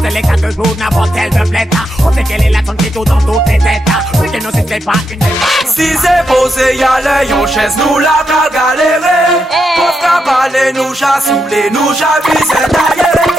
jour n'importe quel de bled. On sait quelle est la sonne qui dans toutes les têtes. Oui, que nous, c'est pas une Si c'est posé, y'a les chaise, nous la ta galéré. Pauvre cabalé, nous jassoulé, nous javis, c'est taillé.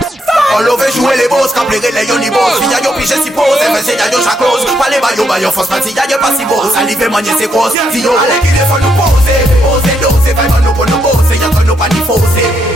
On love jouer les boss, les yoni boss. Si y'a yo si pose, mais c'est y'a yo chacose. Pas les bayo, bayo, force parti, y'a yo pas si beau. Salive manier c'est grosse. Si yo, allez qu'il faut nous poser. Oser doser, vraiment nous pour nous bosser. Y'a que nous pas ni fausser.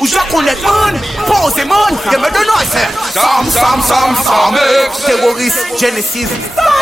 Ou je connais man, pose man, y'a me de noise. Sam, Sam, Sam, Sam, euh, Terroriste, Genesis.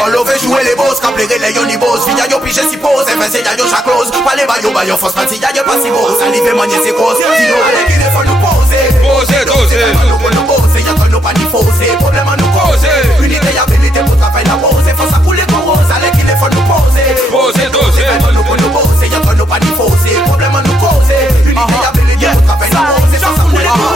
On love jouer les boss, les yoni boss. Yo pige si pose, mais eh c'est y'a yo chacose. Pas les bayo, bayo, force parti, y'a yo pas si beau. Salive manier c'est grosse. Si yo, allez qu'il faut nous poser. Poser, doser. Nous pour nous bosser, y'a que nous pas ni fausser. Problème à nous poser. Unité et habilité pour travailler la pose. Faut ça couler pour rose, allez qu'il faut nous poser. Poser, doser. Nous pour nous bosser, y'a que nous pas ni fausser. Problème à nous causer. Unité et habilité pour travailler la pose. Faut ça couler pour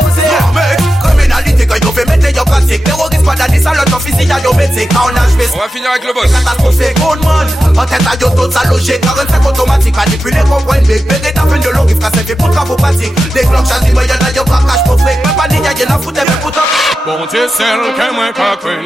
rose. Mec, criminalité quand yo fait mettre yo pratique. Terroriste pas dans des salons, ton physique y'a yo métier. Quand on a joué, On va finir avec le boss. catastrophique, good man. En tête à yo tout ça logé. 45 automatique, manipuler, comprendre, big. Bébé t'as fait de l'eau, qui fera fait pour travaux pratiques. Des cloques, chassis, moi y'en a yo craquage pour fric. Même pas ni y'a y'en a foutre, mais pour toi. Bon Dieu seul que moi qu'a cru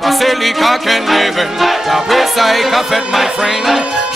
Parce li qu'a ken leven La pesa e qu'a fait my friend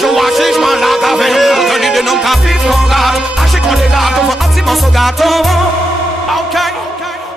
Je vois jugement la gaven Tony de nom qu'a fait son gâte Ache petit morceau gâteau Ok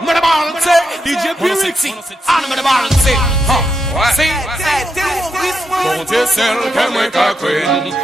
De balance DJ Purity de balance Si Bon Dieu seul que moi qu'a cru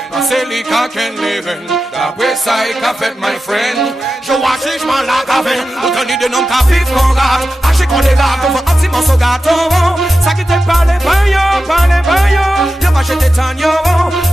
Parce li qu'a ken leven La Après ça, il a fait my friend. Je vois chichement la cave. Autant dit de nom qu'a vif qu'on rate. Haché qu'on est gâteau, un petit morceau gâteau. Ça qui te parle, ben yo, parle, ben yo. Yo, va jeter tan yo.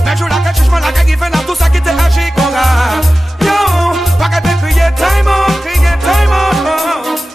Mais je la chichement la cave, fait tout ça qui te haché qu'on rate. Yo, qu'à te crier time out, crier time out.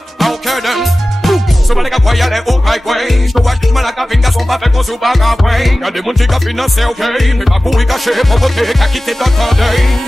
Okay then. Somebody got quiet and oh my way. So watch man like a finger son pas fait qu'on sous pas qu'un way. Y'a des moun qui ka financer ok. Mais pas pour y cacher, provoquer, qu'a quitté ton temps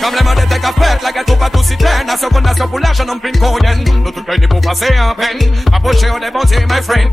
Comme les mains d'été qu'a fait, la gâteau pas tout citer. Nation pour nation pour l'argent, non pin coyen. Tout gagne pour passer en peine. Approcher on est bon, my friend.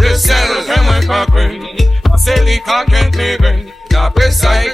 Je sais le fait moins qu'un peine. C'est lui qu'a qu'un peine. Après ça, il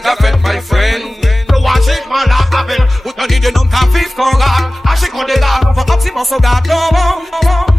a fait my friend. So watch it, man, like a peine. Autant dit de nom qu'a vif qu'on rap. Haché qu'on dégarde, on fait un petit morceau gâteau.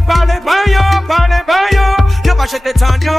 Parlez pas yo, parlez pas yo Yo va jeter tan yo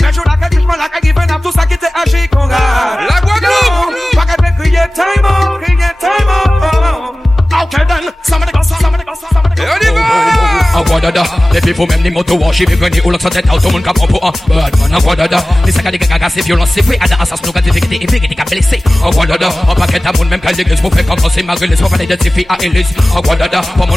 Mais je la que je la que given up tout ça qui t'est agi qu'on garde La Guadeloupe Pas qu'elle peut crier time out, crier time out Okay then, somebody go, somebody go, somebody go Et on y va A guadada, les people même les motos wash, ils veulent ou l'autre tête out, tout le monde cap pour un bad man. A guadada, les sacs à des gagas, c'est violent, c'est vrai, à la assassin, nous, quand t'es et puis t'es blessé. A guadada, un paquet à monde, même qu'à l'église, pour faire commencer ma gueule, pour faire identifier à Élise. A guadada, pas mon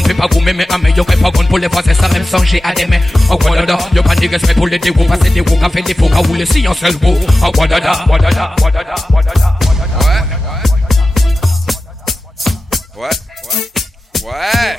fait pas goûter, mais à meilleur que pas bon pour les voisins, ça même songer à des mains. A guadada, y'a pas de respect pour les dégoûts, passer des roues, fait des faux, qu'à rouler si on seul beau. A guadada, guadada, guadada, ouais.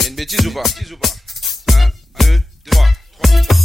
Y'a une bêtise ou pas 1, 2, 3.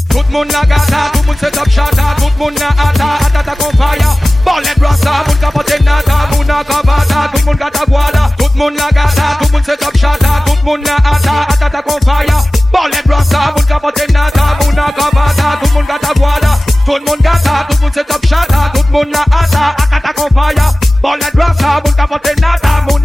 Tout monde la gata, tout monde se top chata, tout monde la ata, ata ta compaya. Ballet brassa, moun capote nata, moun a cavata, tout monde gata guada. Tout monde la gata, tout monde se top chata, tout monde la ata, ata ta compaya. Ballet brassa, moun capote nata, moun a cavata, tout monde gata guada. Tout monde gata, tout monde se top chata, tout monde la ata, ata ta compaya. Ballet brassa, moun capote nata, moun.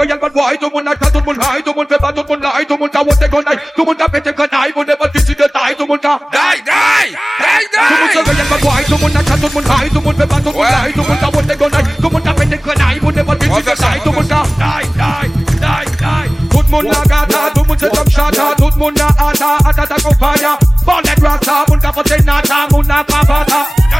Yo, tout le monde se regarde bad boy, tout a tout monde high, tout monde fait pas, tout le monde high, tout le monde a wote gonai, tout le monde a pété gonai, vous n'avez pas dit de taille, tout le monde a Die, die, die, die. Tout se regarde bad boy, tout a tout monde high, tout monde fait pas, tout le monde high, tout le monde a wote gonai, tout le monde a pété vous n'avez pas dit de taille, tout a die, die, die, die. Tout gata, tout le se top chata, tout le monde ata, ata ta compagna. Ballet rasta, moun ka fote nata, moun na kavata. Yo,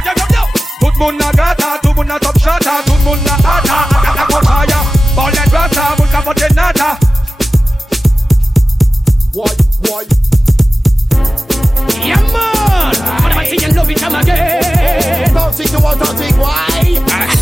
yo, yo, yo. Tout le monde gata, tout top tout monde ata, Why, why? Yeah, man! But I see you love it, I'm again. Don't think you want to think why? Ah.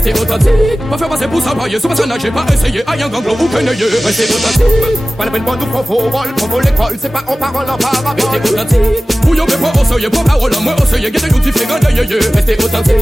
rester authentique. Pas faire passer pour s'abrailler, sous personne j'ai pas essayé. Aïe, un ganglon ou quenouillé. Rester authentique. Pas la peine, pas nous prendre vol, prendre l'école, c'est pas en parole, en parabole. Rester authentique. Bouillon, mais pas au pas parole, moi au seuil, guetter l'outil, fait gagner, rester authentique.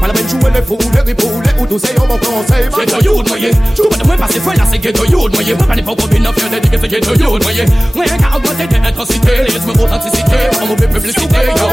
Pas la peine jouer les fous, les ripoux, les ou tous, on m'en conseille. J'ai de you, noyé. Je comprends pas passer feu, là, c'est guetter you, noyé. Pas les pauvres combines, faire des c'est guetter you, noyé. Moi, qu'à des authenticité, en mauvais publicité.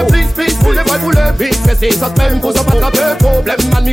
Please, please, vous les vrais, vous les vite, c'est ça, même qu'on pas de problème, man.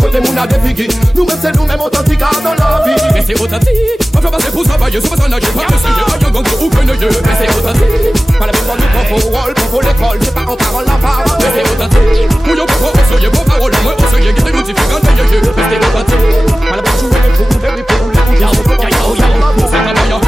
Côté moun a des figues, nous-mêmes c'est nous-mêmes authentiques dans la vie. Restez authentique, pas faire passer pour ça pailler, sur ma j'ai pas essayé, à un ganglo ou quenouillé. Restez authentique, Pas la peine pour nous profo, rôle, provo l'école, c'est pas en parole, en parole. restez authentique. Bouillon, mais pas au seuil, pas parole, moi au seuil, guette nous fait gagner, yé, yé. Restez authentique. Pas la peine de jouer les fous, les ripoux, les houdous, Yo, yo, yo, yo, c'est pas moyen.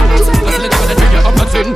That's the little bit of I'm dancing.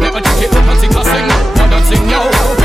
Let me take it, I'm dancing, I sing.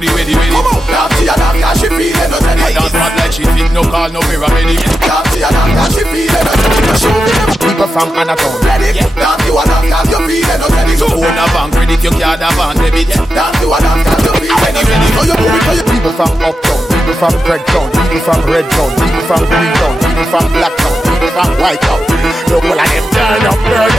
Booty, ready, ready. Come on, Nancy and Nancy, she feeling no steady. I dance mad like she fit, no call, no pyramid. Nancy and Nancy, she feeling no steady. She feeling People from Anatown. ready. Nancy and Nancy, you feeling no steady. So own a van, credit your card, a van, debit. Nancy and Nancy, you feeling no steady. So you move it, so you People from Uptown, people from Redtown, people from Redtown, people from Greentown, people from Blacktown, people from Whitetown. Look all of them turn up, turn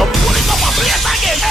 up.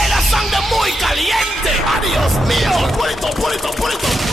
la sangre muy caliente. Adiós mío. Pulito, pulito, pulito.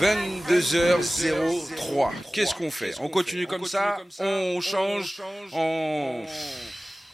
22h03. Qu'est-ce qu'on fait On continue comme ça On change On...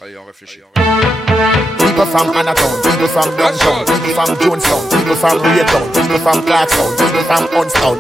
Allez, on réfléchit. People from Anatown, people from Downtown, people from Jonestown, people from Raytown, people from Clarkstown, people from Hunstown.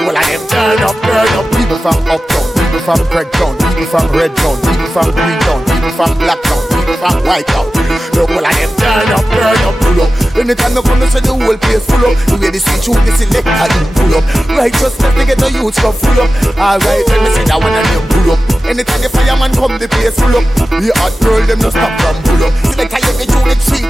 All of them turn up, turn up. People from Uptown, people from Craigtown, people from Redtown, people from Greentown, people from Blacktown, from Whitetown. Look, all of them turn up, turn up, pull up. Anytime I come, I say the whole place full up. The way the switch shoot, they select and you pull up. Righteousness, they get the youth stuff full up. Alright, let me say that one and them pull up. Anytime the fireman come, the place full up. The hot girl, them no stop from pull up. Select how you get you, they treat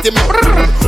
them.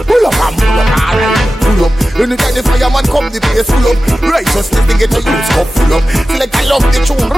Pull up and pull up, alright, pull up. Anytime the fireman come, the place full up. Righteousness, they get the youth stuff full up. Select I love the tune,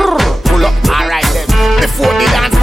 pull up, alright then. Before the dance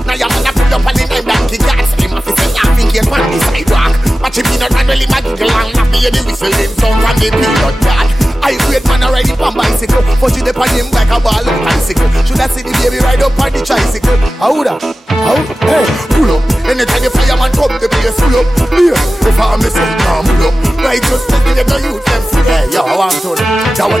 now you man a pull up and the name dance. Him a fi say, I think he on the sidewalk. Watch him in a run, really my giggle and not be the whistle, them sound from the peanut yard. I great man a ride it on bicycle But dip on him like a ball on bicycle Should I see the baby ride up on the tricycle? How da? How? Hey, pull up Anytime the fireman come, the place full up Yeah, if I miss it, now pull up Right, just let me the youth them free Yeah, yo, I'm told That one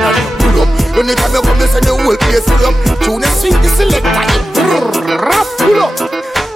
and pull up Anytime you come, they say the whole place full up Tune the sweet, the selector Pull up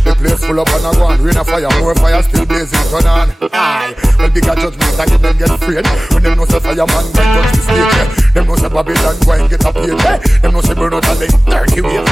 The place full up and a go on Rain a fire, more fire still blazing turn on. Aye, well bigger judgment and them get afraid. When them know say fireman can touch the stage yeah. Them know say Babylon go and get a page hey. Eh. Them know say burn out and they dirty ways.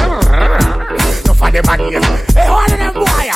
No for them and yes Hey, all of them boy.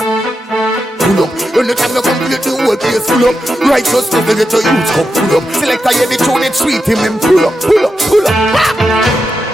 Pull up. Anytime you come, play the whole place full up. Righteous, they get your youth come pull up. Selector, yeah, the tune, it sweet him and pull up, pull up, pull up. Pull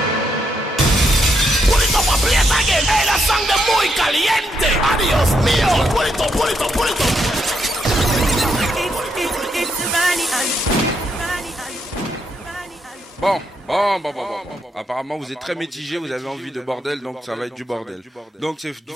Bon, bon, bon, bon, bon, bon. Apparemment, vous êtes très mitigé, vous avez envie de bordel, donc ça va être du bordel. Donc c'est du...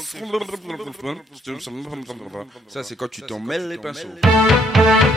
Ça, c'est quand tu t'en mêles les pinceaux.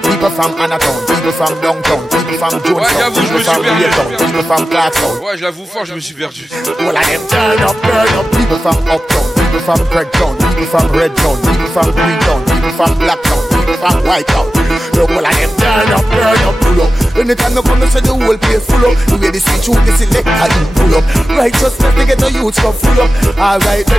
People from Anatown, people from Downtown, people from Ouais, Jonestown, j'avoue, je people me suis from perdu. Raytown, people from Clarkstown. Ouais, je l'avoue fort, je me suis perdu. All of them turn up, turn up. People from Uptown, from Craigtown, people from Redtown, people from Greentown, people from Blacktown, people from Whitetown. Look, all of them turn up, turn up, pull up. Anytime you come, they say the whole place full up. The way the switch shoot, they select and you pull up. Righteousness, they get the youth stuff full up. Alright, let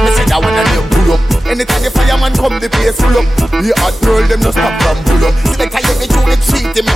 me say that one and them pull up. Anytime the fireman come, the place full up. The hot girl, them no stop from pull up. Select how you get you, they treat them.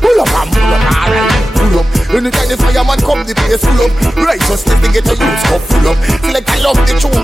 Pull up and pull up, alright, pull up. Anytime the fireman come, the place full up. Righteousness, they get the youth stuff full up. Select I love the tune.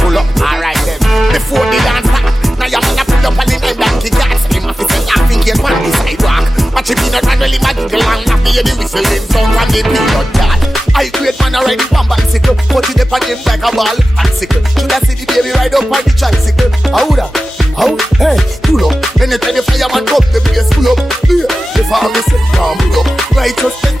Pull up, alright then. Before the dance start, now you man a pull up and the name dance. Him a fi say, I think he on the sidewalk. Watch him in a run, really my giggle and not be the whistle, them sound. From the peanut yard. I great man a ride it on bicycle. Put it up on him like a ball bicycle. Should I see the baby ride up on the tricycle? How da? How? Hey, pull up. Anytime the fireman come, the place pull up. Yeah, the farmer say, come pull up. Righteous, then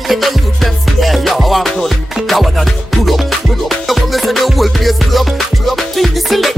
you get youth them free Yeah, I'm told That one and pull up, pull up. Now come they say the whole place pull up Pull up, think the select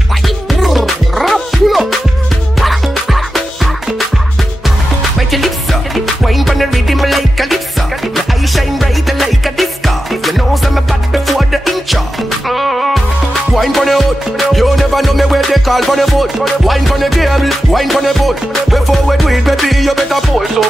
call pon the foot. Wine pon the table, wine pon the boat. Before we do it, baby, you better pull so.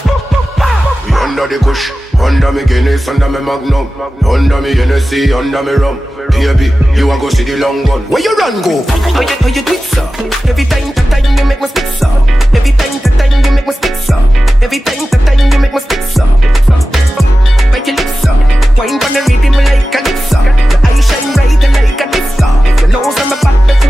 We under the kush, under me Guinness, under me Magnum, under me Hennessy, under me rum. Baby, you a go see the long gun. Where you run go? How you, how you do it, so? Every time, the time you make me spit,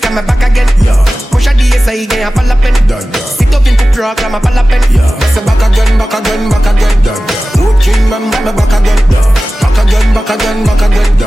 Thing come back again. Push a DS, I get a palapen. Sit up into program, a palapen. Say back again, back again, back again. Road king, remember me back again. Back again, back again, back again.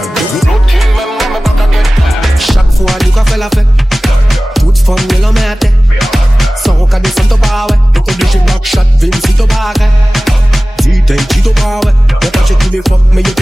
Road king, remember me back again. Chaque fois, nous qu'a fait la fête. Toute formule en mette. Son cas descend au bas, ouais. T'es obligé back shot, Vince, si t'as pas Dis-t'es dit au ouais. Y'a pas chez tous les fuck, mais y'a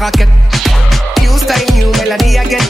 comme. New style, new melody again.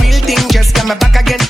Real thing just come back again.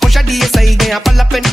Push a DS, I get a palapen.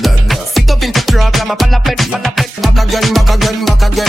Sit up into program, a palapen, palapen. Back again, back again, back again.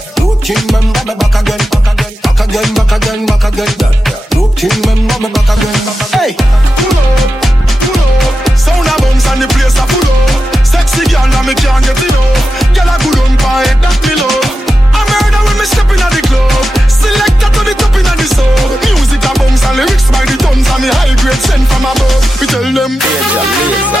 them. Danger, laser.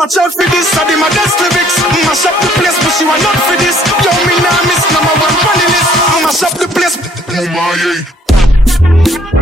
Watch out for this. I did my best lyrics. Mash up the place, but she want not for this. Yo, me nah miss number one on the list. Mash up the place. Oh my,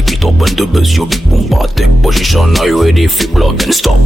Shake it up and the best you big boom take position. Are you ready for blood and stop?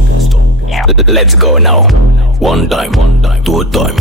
Let's go now. One time, two time.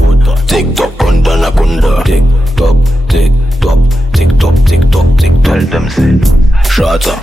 Tick tock, kunda na kunda. Tick tock, tick tock, tick tock, tick tock, tick tock. Tell them say. Shata,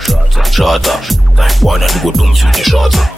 shata. One and good um sur les shata.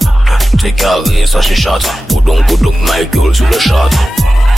T'es carré, ça c'est shata. Goudon, goudon, my girl le shata.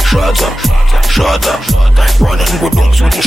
Shata, shata. One and good um sur les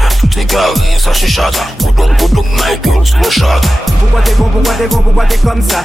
shata. T'es carré, ça c'est shata. Goudon, goudon, my girl le shata. Pourquoi t'es con, pourquoi t'es con, pourquoi t'es comme ça?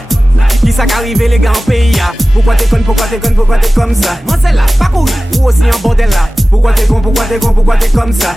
Qui ça qu'arrive les gars en pays Pourquoi t'es con, pourquoi t'es con, pourquoi t'es comme ça? Moi c'est là, pas cool, ou aussi en bordel là. Pourquoi t'es con, pourquoi t'es con, pourquoi t'es comme ça?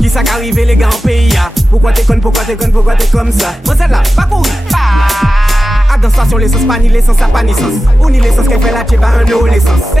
Qui ça qu'arrive les gars en pays Pourquoi t'es con, pourquoi t'es con, pourquoi t'es comme ça? Moi c'est là, pas cool, pas dans station l'essence, pas ni l'essence, ça pas sens. Ou ni l'essence qu'elle fait là, t'es un eau l'essence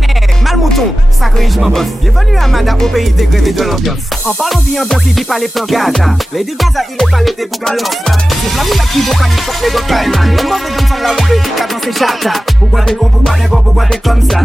Mal mouton, sacré je m'en bosse Bienvenue à Mada au pays dégradé de l'ambiance. En parlant vie ambiance, il dit pas les plans Gaza Les deux Gaza, il est pas les débougalons C'est la mille qui vaut pas les Les mauvais comme ça, la qui chata Pourquoi t'es con, pourquoi t'es con, comme ça?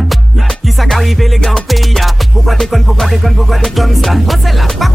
Qui ça qu'arrive les gars pays Pourquoi t'es con, pourquoi t'es con, pourquoi comme ça? C'est là, pas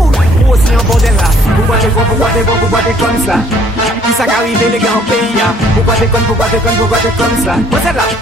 Qui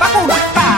pas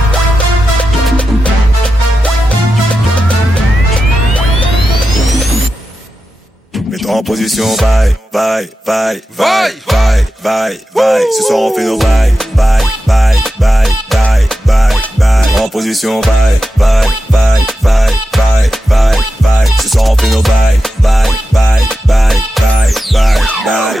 En position, bye, bye, bye, bye, bye, bye, bye. Ce soir on fait nos bye, bye, bye, bye, bye, bye, bye. En position, bye, bye, bye, bye, bye, bye, bye. Ce soir on fait nos bye, bye, bye, bye, bye, bye, bye.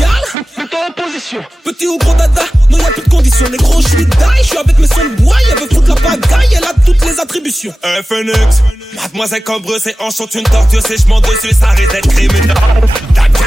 Gal, mets-toi en position. Petit ou gros dada, non y'a plus de conditions. Les gros, je suis die, je suis avec mes sons de bois. Elle veut foutre la pagaille, elle a toutes les attributions. Un phoenix, mademoiselle Cambreux, c'est enchante une torture, c'est j'm'en dessus, ça risque d'être criminel.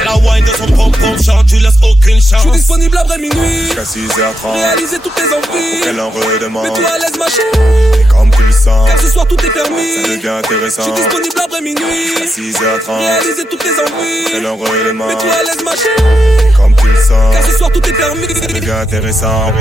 La wine de son pom-pom, chante, tu laisses aucune chance. Je suis disponible après minuit. Jusqu'à 6h30. Réaliser toutes tes envies. Qu'elle en redemande. Mets-toi à l'aise, ma chérie. Et comme tu le sens. Car ce soir tout est permis. Ça devient intéressant. Je suis disponible après minuit. Jusqu'à 6h30. Réaliser toutes tes envies. Qu'elle en redemande. Mets-toi à l'aise, ma chérie. Comme tu le sens. Car ce soir tout est permis. Ça devient intéressant.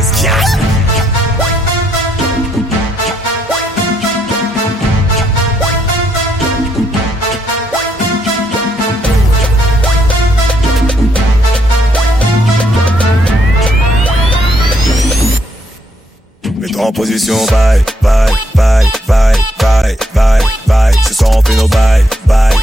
Mets-toi en position, bye, bye, bye, bye, bye, bye, bye. Ce soir on fait nos bye, bye,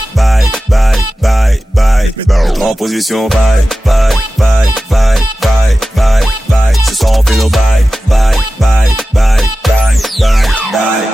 bye, bye, bye. Mets-toi en position, bye, bye, bye, bye, bye, bye, bye. Ce soir on fait nos bye, bye, bye, bye, bye, bye, bye.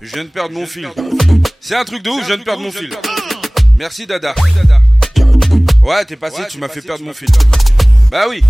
Je viens de perdre mon fil. C'est un truc de ouf, je viens de perdre mon fil. Merci Dada. Ouais, t'es passé, tu m'as fait perdre mon fil. Bah oui,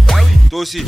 toi aussi.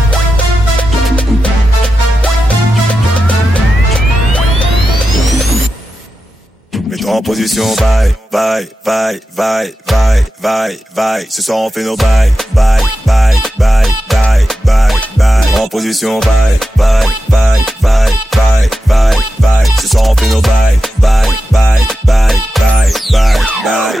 En position, bye, bye, bye, bye, bye, bye, bye. Ce soir on fait nos bye, bye, bye, bye, bye, bye, bye. En position, bye, bye, bye, bye, bye, bye, bye. Ce soir on fait nos bye, bye, bye, bye, bye, bye, bye.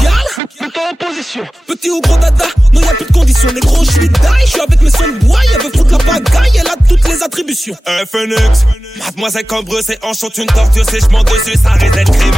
Gal, en position. Petit ou gros dada, non y'a plus de conditions. Les gros, je suis die, je suis avec mes sons de bois. Elle veut foutre la pagaille, elle a toutes les attributions. Un phoenix, mademoiselle Cambreux, c'est enchante une torture, c'est j'm'en dessus, ça risque d'être criminel.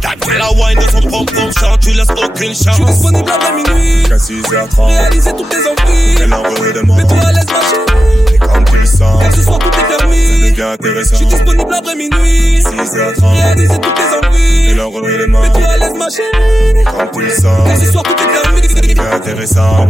T'as la wine de son pom-pom, chante, tu laisses aucune chance. Je suis disponible après minuit. Jusqu'à 6h30. Réaliser toutes tes envies. Qu'elle en redemande. Mets-toi à l'aise, ma chérie. Et comme tu le sens. Car ce soir tout est permis. Ça devient intéressant. Je suis disponible après minuit. 6h30. Réaliser toutes tes envies. Qu'elle en redemande. Mets-toi à l'aise, ma chérie. Comme tu le sens. Car ce soir tout est permis. Devient intéressant.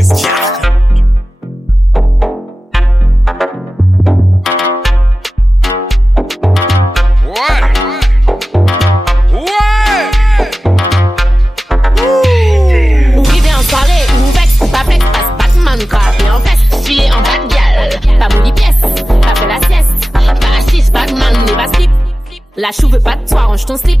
La chou veut pas de toi, range ton slip.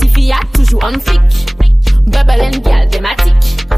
Tiffy a toujours en flic. Bubble and gal, thématique.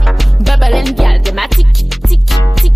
Bubble and gal, thématique. Tic, tic,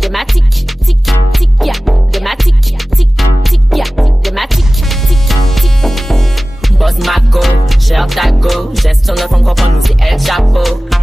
thématique. Tic, tic, ya, thématique. Tic, tic, ya, thématique. Tic, tic. Boss Mako, gère ta go Gestion de fonds comprend nous c'est El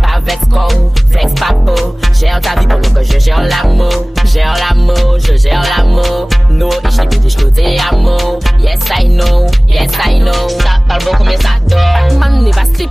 Pas vex con, flex papo Gère ta vie nous que je gère l'amour Gère l'amour, je gère l'amour No, ich liebe dich, du t'es amour Yes I know, yes I know Ça parle beaucoup mais ça dort Man n'est pas slip.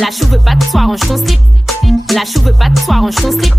La chou veut pas de toi, range ton slip. La chou veut pas de toi, range ton slip.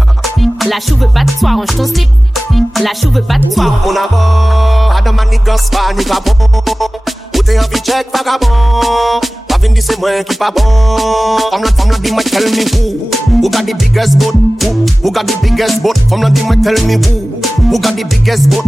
La chou veut pas de toi, range ton slip. La chou veut pas de toi. Mon abord, Adam and niggas pas ni bon. Ou t'es envie check vagabond. Pas vin di c'est moi qui pas bon. From la, from la, di moi tell me who. Who got the biggest boat? Who, who got the biggest boat? From la, di moi tell me who. Who got the biggest boat?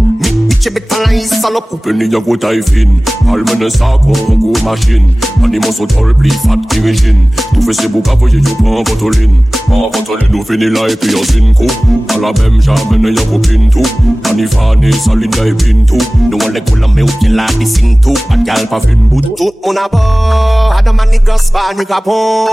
Mi, mi chebet pan la is salope. Penny ya go taille fine Almene sako, an go machine Animan so tol, pli fat ki rejine Tou fe se bouk avoye yo pan votoline Pan votoline ou fini la e pi an sin kou A la bem jamene ya go pin tou Ani fane salin ya pin tou Nou an lek ou la me ou ken la di sin tou At gal pa fin bout Tout mon abord, Adam and niggas pas ni bon.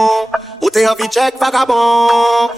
Ou t'es envie check vagabond.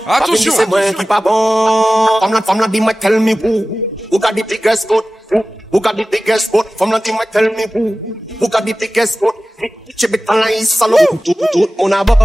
Pas vin di Attention, c'est moi qui pas bon. From la, from la, di moi tell me who. Who got the biggest boat? Who, who got the biggest boat? From di moi tell me who. Who got the biggest boat? Pan la is salope. Tout, tout mon abord.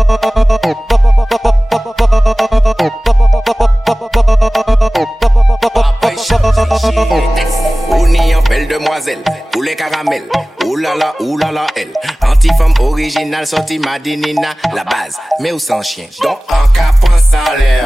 Ouni en belle demoiselle, ou les caramels, oulala, oulala, elle. Anti-femme originale, sortie Madinina, la base, mais où sans chien? Donc, en cas, pense en l'air.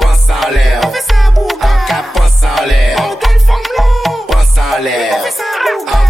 Pense en l'air. En cas, pense en l'air en l'air. En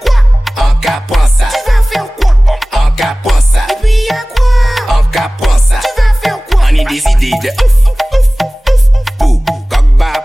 quoi? En capant. Tu vas faire quoi? En capant. Et puis quoi? En capant. Tu vas faire quoi? On est des idées de ouf, ouf, ouf, ouf. Pou,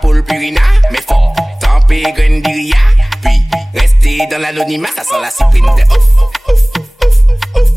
pour le purina, mais fort. Tempé, grendiria. Puis, rester dans l'anonymat, ça sent la cyprine de ouf, ouf, ouf, ouf.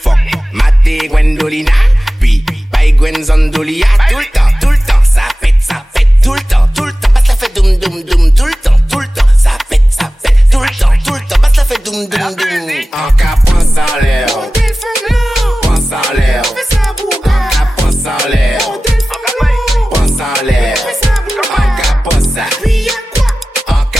Fuck, maté, Gwendolina. Puis, by Gwen Zandolia. Tout le temps, tout basse la fait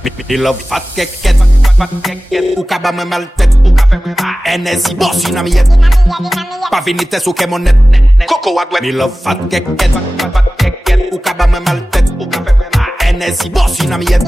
Be love fat keket Ou ka ba mwen mal tet Enesi bors yon amyet Pa vini tes ou ke monet Koko adwet Be love fat keket Ou ka ba mwen mal tet Enesi bors yon amyet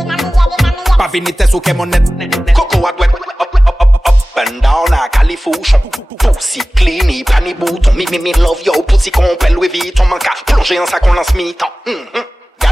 Pa vini tes ou ke monet Koko adwet Up and down like California. Pussy clean, il prend les boutons. Me, me, me, love yo, pussy qu'on pèle Louis Vuitton. man ka plonger en sa on lance mi-temps.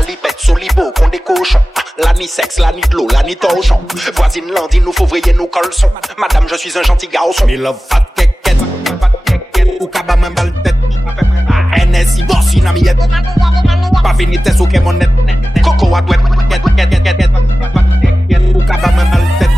kalipet sou libo kon La ni seks, la ni dlo, la ni torchon. Voisine lundi nou fouvrier nou kolson Madame je suis un gentil garçon. Me love. Fat keket Ou kaba men bal tet NSI boss in amiyet Pa vinites ou ke monet Koko adwet Ou kaba men bal tet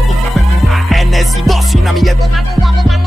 NSI boss in amiyet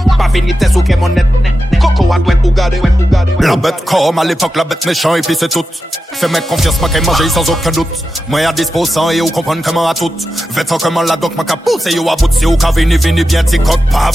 yet Pa vini tes ou ke mon net ou gade La bête comme à l'époque, la bête méchant et puis c'est tout. Fais-moi confiance, moi qu'elle manger sans aucun doute. Moi à disposant et ou comprendre comment à tout. Vêtements comment la doc, moi qu'à pousser yo à bout. Si ou qu'à vini, vini bien, t'y coque pas.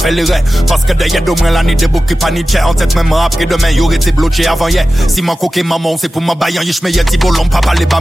Parce que derrière de moi, la ni des boucs qui paniquent. En tête même après demain, y'aurait été bloqué avant hier. Si mon coquet maman, c'est pour ma baillant, ti bolon, papa les bas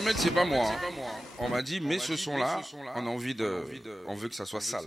Que c'est pas moi. hein. On m'a dit, mais ce son-là, on a envie de. On veut que ça soit sale.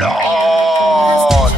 Lord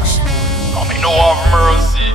have mercy.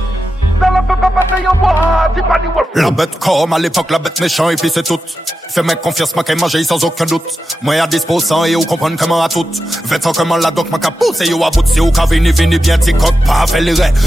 La bête comme à l'époque, la bête méchant et puis c'est tout. Fais-moi confiance, ma manger sans aucun doute. Moi à disposant et ou comprendre comment à tout. Vêtements comment la doc, ma pousse et yo à bout. C'est au vini vini bien t'y coq pas fait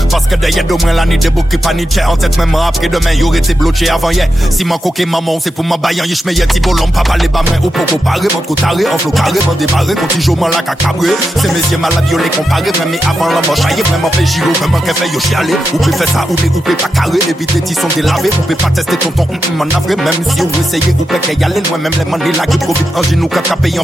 Parce que derrière de moi la nuit des boucs qui paniquent. En tête même après demain, y'aurait été bloqué avant hier. Si ma coquille maman, c'est pour ma baillant, y'a j'mets y'a bolon, papa les bas ou pour comparer. Mon coup en flot carré, mon démarré, continue la cacabré. C'est messieurs malades, yo les comparer, même avant la moche, aïe, vraiment fait giro, vraiment qu'elle fait yo chialer. Ou faire ça, ou mais ou peut pas carré, puis tes sont délavés. On peut pas tester ton ton, m'en avré, même si on veut essayer, ou peut y aller loin, même les manis la grippe, Covid, en genou, quand t'as payé en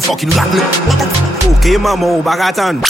fucking lagle. Ok, maman, bagatan.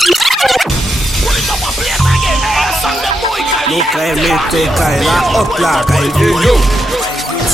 Nou kay mete kay la, hop la kay yo yo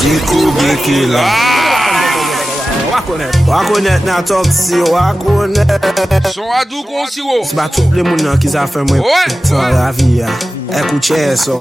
Zikou beki la wakonet Wakonet nan tok si wakonet. Son adou kon si wo. Si ba tout le moun nan ki zafen mwen. Son la vi ya. Ekouche so.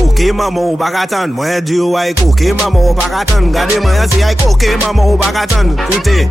Koke mama ou bagatan Mwen di yo ay koke mama ou bagatan Gade mwen si ay koke mama ou bakatan Koute.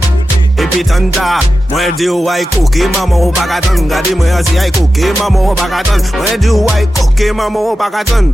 epi tanda Mwen di ou ay koke, maman ou bagatan Gade mwen si ay koke, maman ou bagatan Mwen di ou ay koke, maman ou bagatan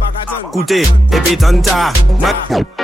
Koute, epi tanda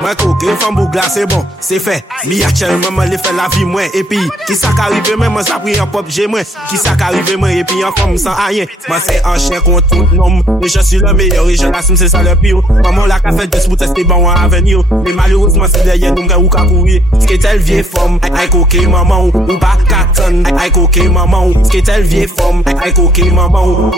Mwen koke, fambou glas, se bon, se fe. Mi a chel maman li fe la vi mwen. Epi, ki sa ka rive mwen, mwen sa pri an pop je mwen. Ki sa ka rive mwen, epi an fom san ayen Mwen se anchen kont tout nom. E je suis le meilleur, et je l'assume, se sa le piyo Maman la ka fet des pou teste ban wan avenir Mais mwen se deye, nou mwen ou ka kouye Ske tel vie fom, ay koke, maman ou bakaton, ay koke maman Ske tel vie fom, ay koke maman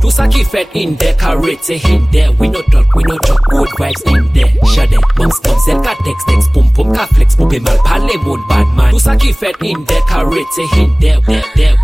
Tout ça qui fait in there, carrot c'est in there. We no talk, we no talk, good vibes in there. Shade, bums bums, elle ka text text, pum pum, ka flex, poupé mal parler, mon bad man. Tout ça qui fait in there, carrot c'est in there, there, there.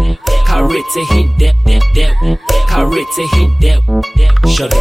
Carrot c'est in there, there, there. Carrot in there, there. Shade.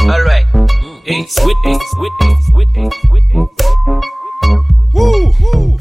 Alright. Mm, it's with it, it's with it, it's with it, it's with it. Woo!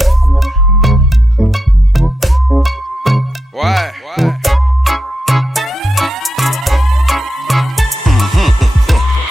Ouais, ouais.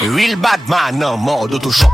Real bad man nan mode autochoc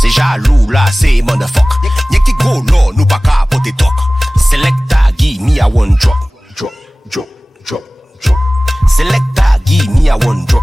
Se jalou la se motherfuck Nye ki go no nou pa ka pote tok Selecta give me a one drop Drop, drop, drop, drop Selecta give me a one drop,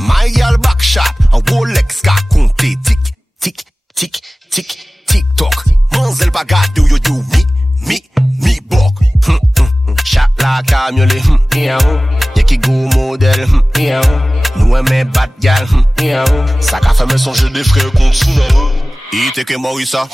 My girl back shot, un Rolex ka compté. Tic, tic, tic, tic, tic toc. Manzel pa gade yo yo mi, mi, mi bok. Hum. Hmm, hmm. Shot la camiolet, hmm, yeah, oh. Y'a qui go modèle, hmm, yeah, oh. Nous bad gal, hmm, yeah, oh. Ça ka fait son jeu de frères contre Sunao. Il était que Maurissa.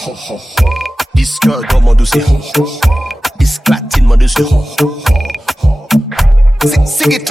Disque dans mon dossier. Disque platine mon dossier. Sing, it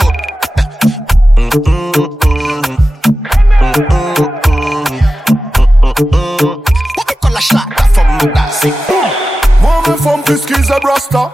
est brasta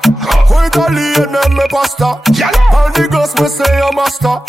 Au italien même me pasta Un niggas me say a master.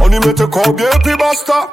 On y mette combien puis basta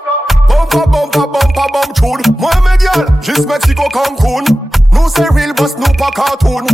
Bumpa bumpa bumpa bum tune. Moi me gal, juste Mexico Cancun. Nous c'est real boss, nous pas cartoon.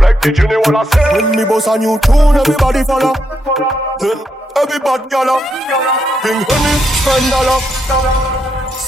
Like the Jenny wanna say. When me boss a new tune, everybody follow. Then everybody gala Bring honey, spend dollar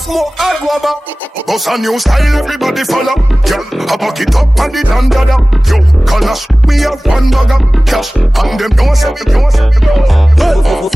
Smoke and guava Boss a new style, everybody follow Girl, I back it up on the dandada Yo, calash, we have one bagger Cash, and them don't say we don't say we don't say Elles sont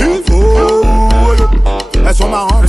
marrantes, elles sont marrantes, elles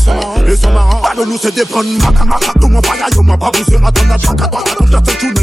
sont marrantes. Pas de c'est des. Tout mon yo m'a tourné,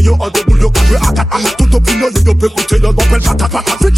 yo, en yo, quand je. Tout au yo, peut coûter bon patate. Yo, yo,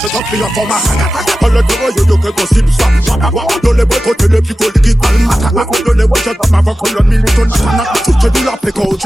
c'est un format. Le yo, yo, que possible, ça. Les boîtes, côté les les les j'attends ma voix. Tout du la péco.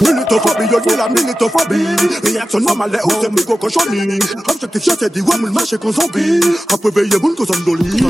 Militophobie, yo, la militophobie. Réaction normale, cochonni. Objectif, c'est dit, ouais, marché, qu'on zombie. Après, veiller, boule, qu'on zombie.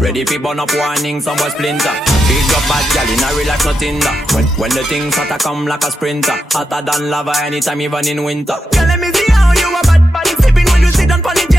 Ready fi burn up warning, some boy splinter. Big up bad gal in a real life nothing that. When when the things hotter come like a sprinter, hotter than lava anytime even in winter. Girl, let me see how you a bad bad. Sipping when you sit down pon it,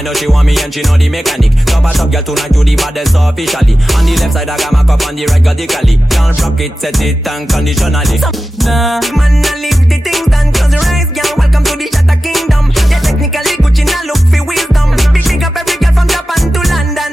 I, I know she want me and and she know the mechanic. Top a top girl tonight you the baddest officially. On the left side I got my cup on the right got the cali. Can't rock it, set it unconditionally. Nah. Man, I leave the things done. Close your eyes, girl. Welcome to the Shatter Kingdom. Yeah, technically Gucci now look for wisdom. Big big up every girl from Japan to London.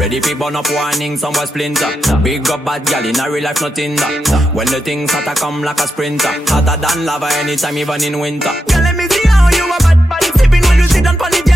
Ready for burn up warning, some boy splinter. Big up bad gal in a real life, nothing that. When the things hotter come like a sprinter. Hotter than lava anytime, even in winter. Girl, let me see how you a bad bad. Sipping when you sit down pon the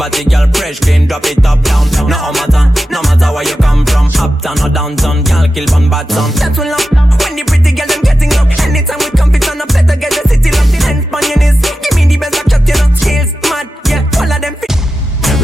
body girl, fresh, clean, drop it up down. No oh, matter, no matter where you come from. Uptown or downtown, girl, kill one bad son. That's when love. When the pretty girl them getting up. Anytime we come, it's on a better get the city locked. The hands on your knees. Give me the best of shot, you know. Skills, mad, yeah. All of them fit.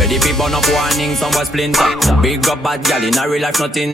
Ready for burn up warning, some boy splinter. Big up bad gal in a real life, nothing.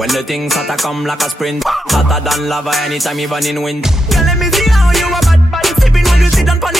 When the things hotter come like a sprint. Hotter than lava anytime, even in winter. Girl, let me see how you a bad bad. Sipping when you sit down pon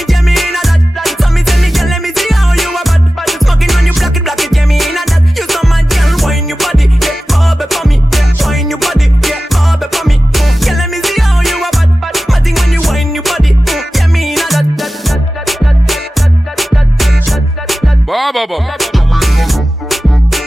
On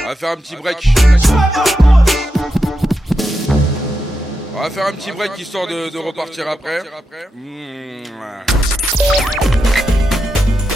va faire un petit break. On va faire un petit break histoire de, de repartir après.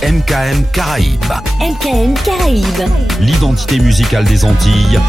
MKM Caraïbes, MKM Caraïbes. l'identité musicale des Antilles.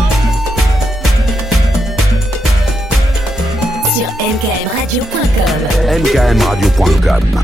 Sur mkmradio.com. mkmradio.com.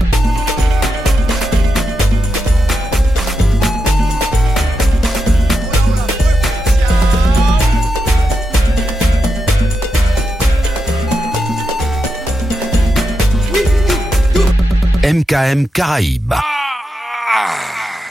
MKM Caraïbes.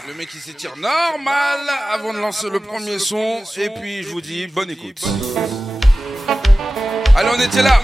Le mec il s'étire normal avant de lancer le premier son. Et puis je vous dis bonne écoute. Allez, on était là.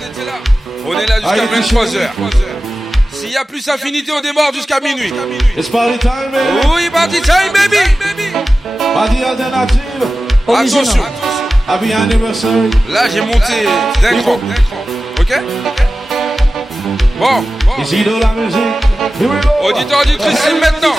On est là jusqu'à 23h. S'il y a plus affinité, on démarre jusqu'à minuit. It's party time, baby. Oui, party time, baby. Party alternative. Attention. Happy anniversary. Là, j'ai monté d'un cran. Ok? Bon. Ici de la musique. Auditeur, auditrice, maintenant.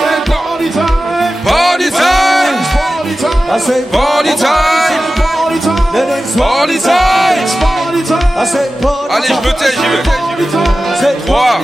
Party time. I say party time. Party time. I say party Allez, je me tais, j'y vais. 3,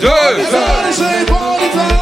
2, 1.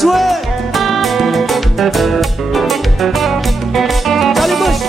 jouer Allez, bouche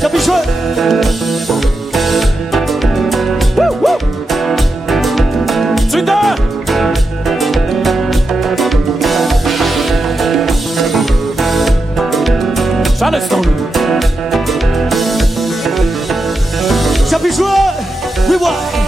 Capis jouer Wouh, wouh Tsuda Charleston why.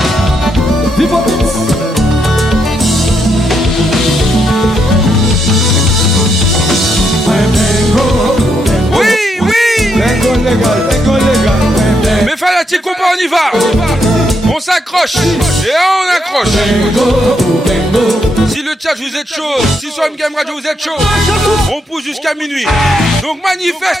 Donc manifeste.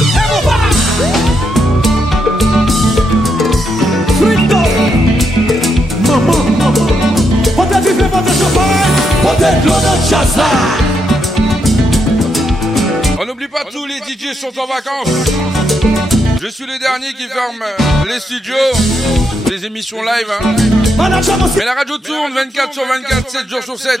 7 jours sur 7.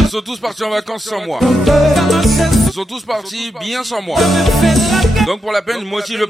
Ils sont tous partis en vacances sans moi. Ils sont tous partis bien sans moi. Donc pour la peine, moi aussi je.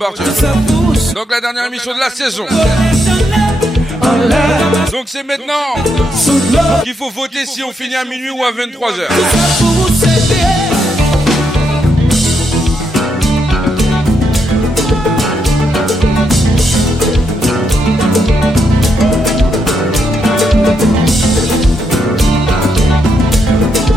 Donc la dernière émission de la saison. Donc c'est maintenant qu'il faut voter si on finit à minuit ou à 23h.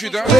Judas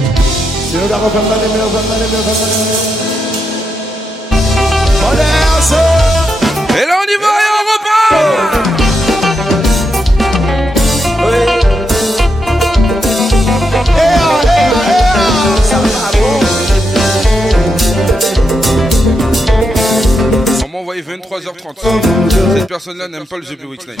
personne-là n'aime pas le The Week Night.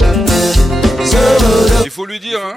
Il faut lui dire, hein.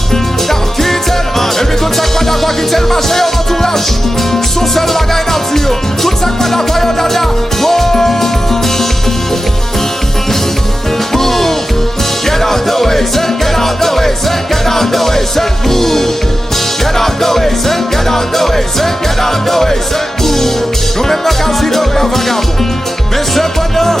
way, say get out the way, say Ooh, nou men nan kasino pa vagabon Men se panan,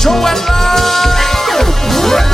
jowen la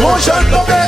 Mon jen kope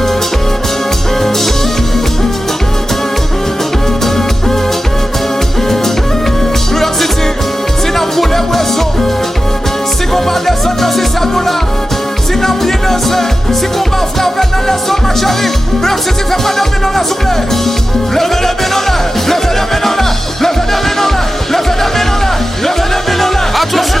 Allez chérie, bloc si tu fais pas de mine en la souple. Levez les mines en l'air, levez les mines en l'air, levez les mines en l'air, levez les mines en l'air, levez les mines en l'air. Attention,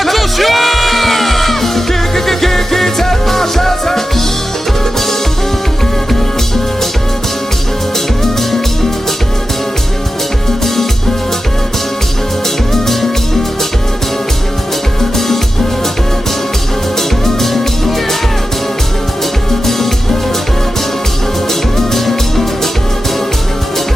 attention.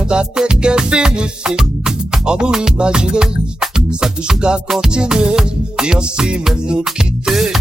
Été que bénéfique. En nous imaginer, ça toujours qu'à continuer. Et aussi même nous quitter.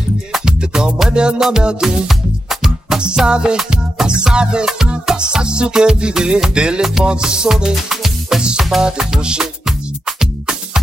T'es dans moi bien emmerdé. Pas savait, pas savait, pas ça ce que vivait. Téléphone sonné, personne m'a décroché.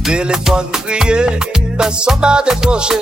Téléphone crié, personne m'a décroché.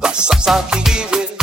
Pas ça, ça qui vivait.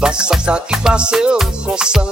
Pas ça, ça qui passait au comme ça.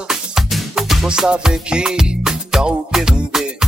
Vous savez qui, Kaukende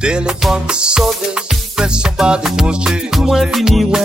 Telefon sode Fè son pa de mouche Mwen fini wè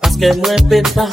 Paske mwen peta.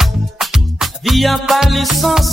Vi a pa lisans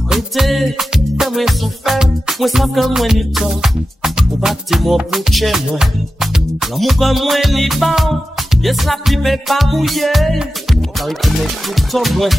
Mwen te Fè mwen soufè Mwen sa kan mwen ni to Ou bati mwen pou tche mwen. Lan mwen kan mwen ni ban Yes la pi pe pa mouye. Kari pou mwen touton mwen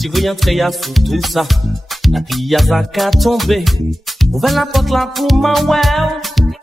Si voyan tre ya sou tout sa. La pi ya zaka tombe. Ouven la porte la pou man wè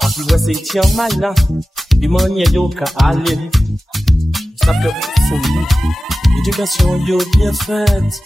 Api wè se tiyan may la Bi manye yo ka Sa ke ou souli Edukasyon yo bien fèt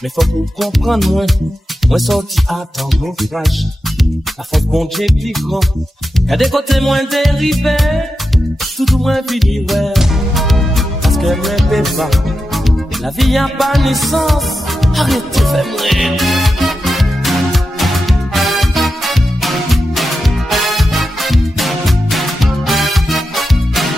Mais faut pou kompran mwen Mwen sorti atan naufraj La fòk bon dje pi gran Kade kote mwen derive Toutou mwen fini wè Paske mwen pe pa La vie a pas naissance Arrêtez mwen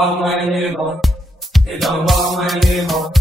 C'est dans bois moins les mots. C'est dans bois moins les mots.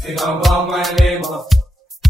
C'est dans bois moins les mots.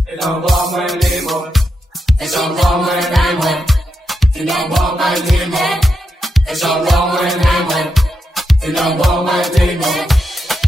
C'est dans bois moins les mots. C'est dans bois moins les mots. C'est dans bois moins les mots. C'est dans bois moins les mots. C'est dans bois moins les mots.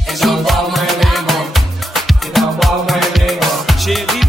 C'est dans bois moins les mots. C'est dans bois moins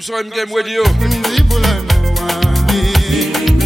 Sur MGM Radio.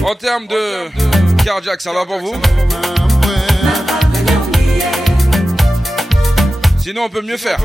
En termes de cardiaque, ça va pour vous Sinon, on peut mieux faire.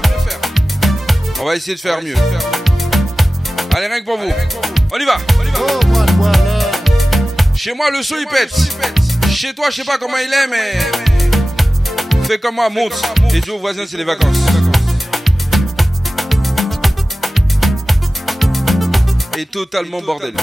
On va essayer de faire mieux. Allez, rien que pour vous. On y va. Chez moi, le son il pète. Chez toi, je sais pas comment il est, mais fais comme moi, monte. Et dis aux voisins, c'est les vacances. totalement bordel.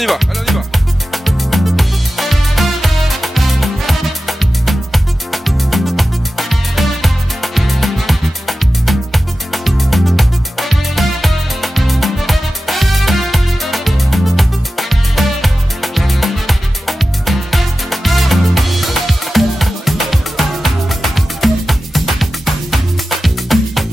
Y va. Allez, on y va.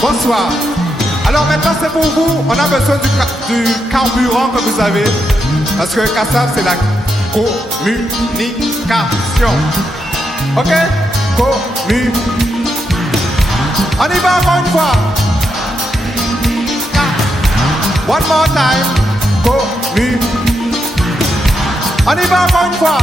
Bonsoir. Alors maintenant, c'est pour vous. On a besoin du, du, carburant que vous avez. Parce que Kassab, c'est la communication. OK? Commu. On y va encore une fois. One more time. Commu. On y va encore une fois.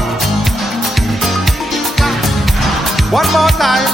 One more time.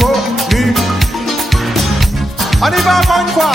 Commu. On y va encore une fois.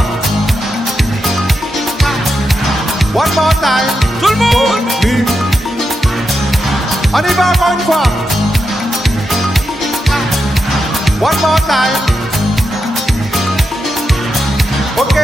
One more time. Tout le monde. Connu. On y va encore une fois. One more time. Ok,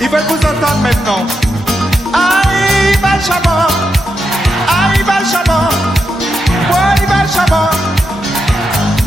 ils veulent vous entendre maintenant. Benjamin. Aïe, Benjamin. Ouais, Benjamin.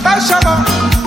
Benjamin. Aïe,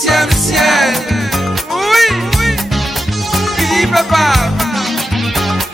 Septième ciel. Oui, oui. Il peut pas.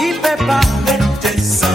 Il peut pas rester sans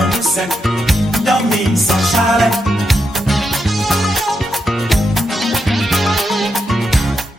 nous dormir sans chalet.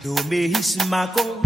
Doméis Mako,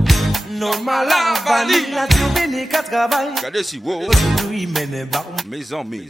non malavani, la turbine qu'à travail. Regardez si, wow. Mes amis.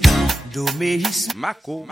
Doméis Mako.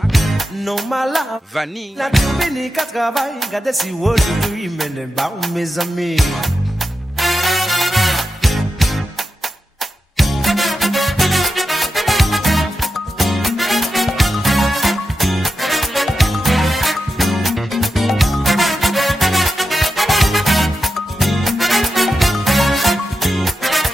non malav. Vanille. La turbine qu'à travail, regardez si wow, lui mène bar, mes amis.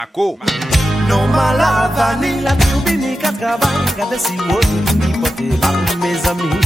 Doméis Mako. Non malavani, la turbine qu'à travail, regardez si wow, lui porte bar, mes amis.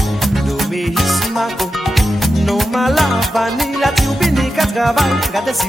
Doméis Mako. Non malavani, la turbine qu'à travail, regardez si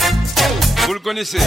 vous le connaissez.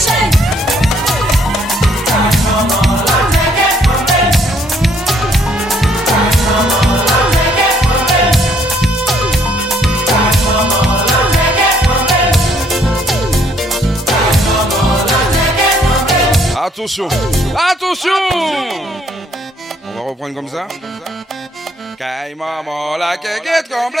La quéquette comblée.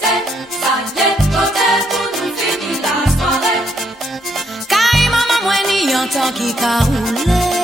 Ça y est, côté pour nous finir la soirée. Kay maman mwen ni yon tan ki ka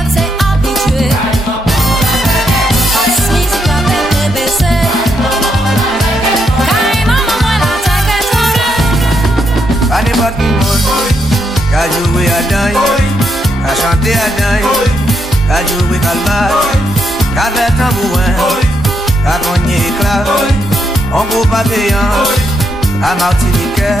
à Martiniquais,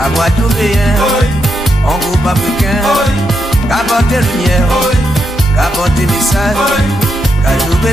à Guadeloupéen, en groupe africain, qu'à porter lumière, qu'à porter message, qu'à jouer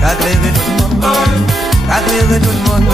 qu'à créer tout le monde, qu'à tout le monde,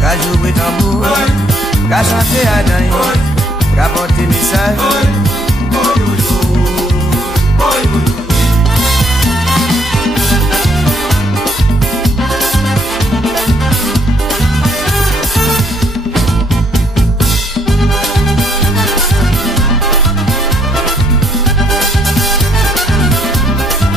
qu'à jouer tambour, qu'à chanter à dingue, qu'à porter message.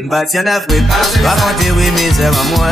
Fin bati en Afrique Raconter oui misère en moi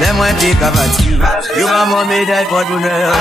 Les moins t'es capati Yo maman médaille pour bonheur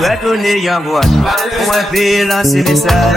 Retourner y'a boîte Mwen fi lancer message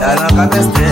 Talent capestel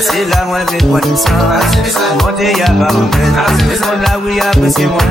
C'est la moins vite pour nous Monter y'a pas mon peine Les gens là oui appréciez moi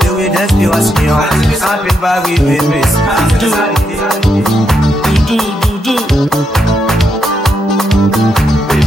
Plus oui d'inspiration En fin Paris bébé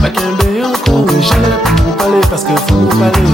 Pas qu'un béant qu'on est jamais pour nous parce qu'il faut nous parler.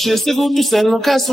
Je sais vous, Michel, en casse.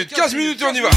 Minutes, 15 minutes et on y va.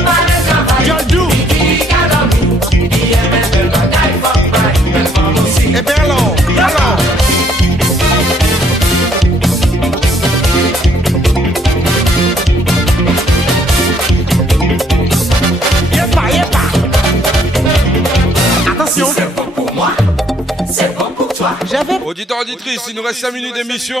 il nous reste 5 minutes d'émission.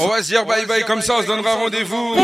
On va se dire bye bye comme ça, on se donnera rendez-vous.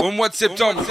Au mois de septembre.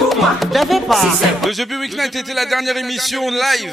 Le The Week Night était la dernière émission live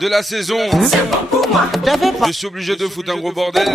de la saison. Je suis obligé de foutre un gros bordel.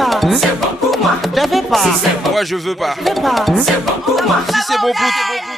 Moi je veux pas. Si c'est bon pour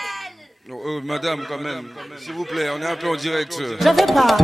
Madame, quand même, s'il vous plaît, on est un peu en direct. J'avais pas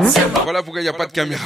Voilà pourquoi il n'y a pas de caméra.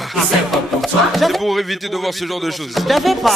C'est pour éviter de voir ce genre de choses. J'avais pas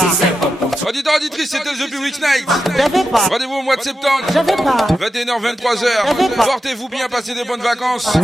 Auditeur, auditrice, c'était The Week Night. J'avais pas Rendez-vous au mois de septembre. J'avais pas 21h, 23h. Portez-vous bien, passez des bonnes vacances.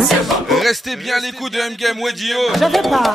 Restez bien à l'écoute de MKM Radio. J'avais pas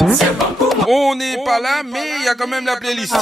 On n'est pas là, mais il y a quand même la playlist.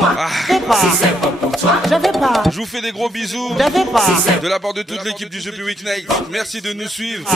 Ah, pas J'avais pas. Je vous fais des gros bisous. J'avais pas. De la part de toute l'équipe du The Week Night. Merci de nous suivre.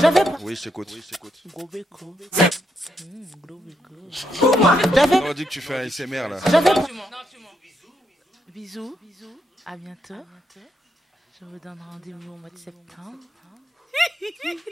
J'avais pas. Oui, je t'écoute. J'avais On dit que tu fais un SMR là. J'avais pas. Bisous. À bientôt. Je vous donne rendez-vous au mois de septembre.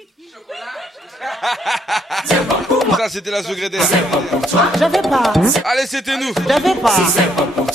c'était la secrétaire. C'est pas. Hein Allez, c'était nous. Je pas. C'est pas pour.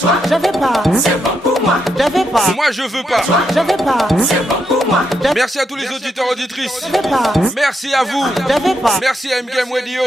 C'est pas pour moi, je. Moi, je veux pas. Je pas. Merci à tous les auditeurs auditrices. Merci à vous. Merci à MKM Radio.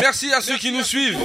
Merci à ceux qui nous suivent.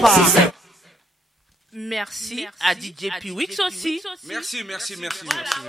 Merci, à DJ Piwix aussi. Merci, merci, merci, merci.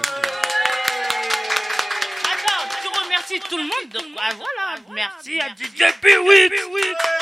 Attends, tu remercies tout le monde. Ah, ah, voilà, merci à DJ Piwix.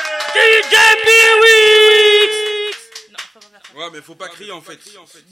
Ouais, mais faut pas crier en fait.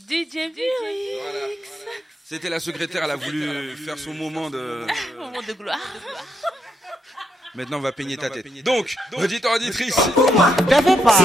DJ. C'était la secrétaire, elle a voulu faire son moment de. Moment de gloire. Maintenant, on va peigner ta tête. Donc, auditeur, auditrice, pas.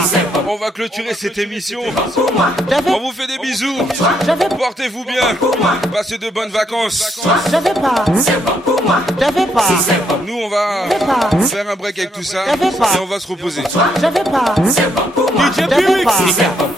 on va clôturer cette émission. On vous fait des bisous. Portez-vous bien. Passez de bonnes vacances. J'avais pas. J'avais pas. Nous, on va faire un break avec tout ça. Et on va se reposer. J'avais pas. DJ J'avais Biwix. pas.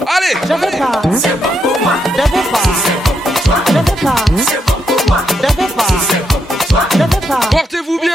Allez. J'avais pas. J'avais pas. J'avais pas. J'avais pas. J'avais pas. Portez-vous bien.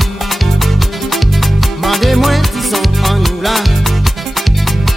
de moi qui sont en nous là.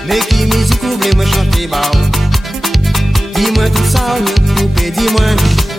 Mais qui m'y couvre et me chante Dis-moi tout ça, nous couper, dis-moi.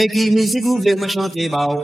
Mwen ki mizik ou vle mwen chante ba ou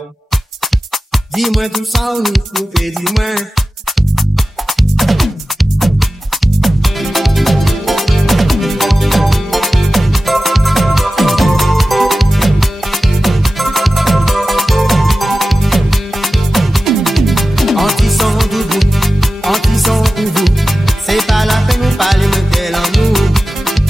Di mwen tout sa ou nou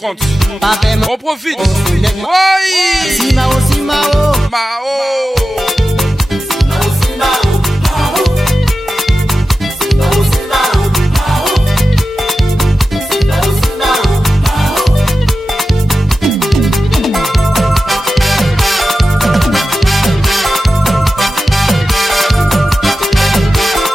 30. Papa On profite